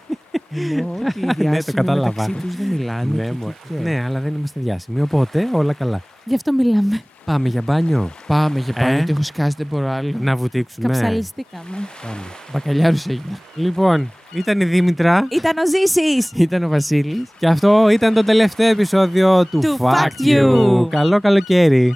Εννοώ ότι οι Ναι, το διάσημοι κατάλαβα. μεταξύ τους δεν μιλάνε. ναι, και- μωρέ. και- ναι, αλλά δεν είμαστε διάσημοι. Οπότε όλα καλά. Γι' αυτό μιλάμε. Πάμε για μπάνιο. Πάμε για πάνω, Ε; γιατί έχω σκάσει, δεν μπορώ άλλο. Να βουτήξουμε. Καψαλιστήκαμε. Πάμε. Μπακαλιάρους έγινα. Λοιπόν, ήταν η Δήμητρα Ήταν ο Ζήσης! Ήταν ο Βασίλης. και αυτό ήταν το τελευταίο επεισόδιο του, Του Fact Fact You. You. Καλό καλοκαίρι.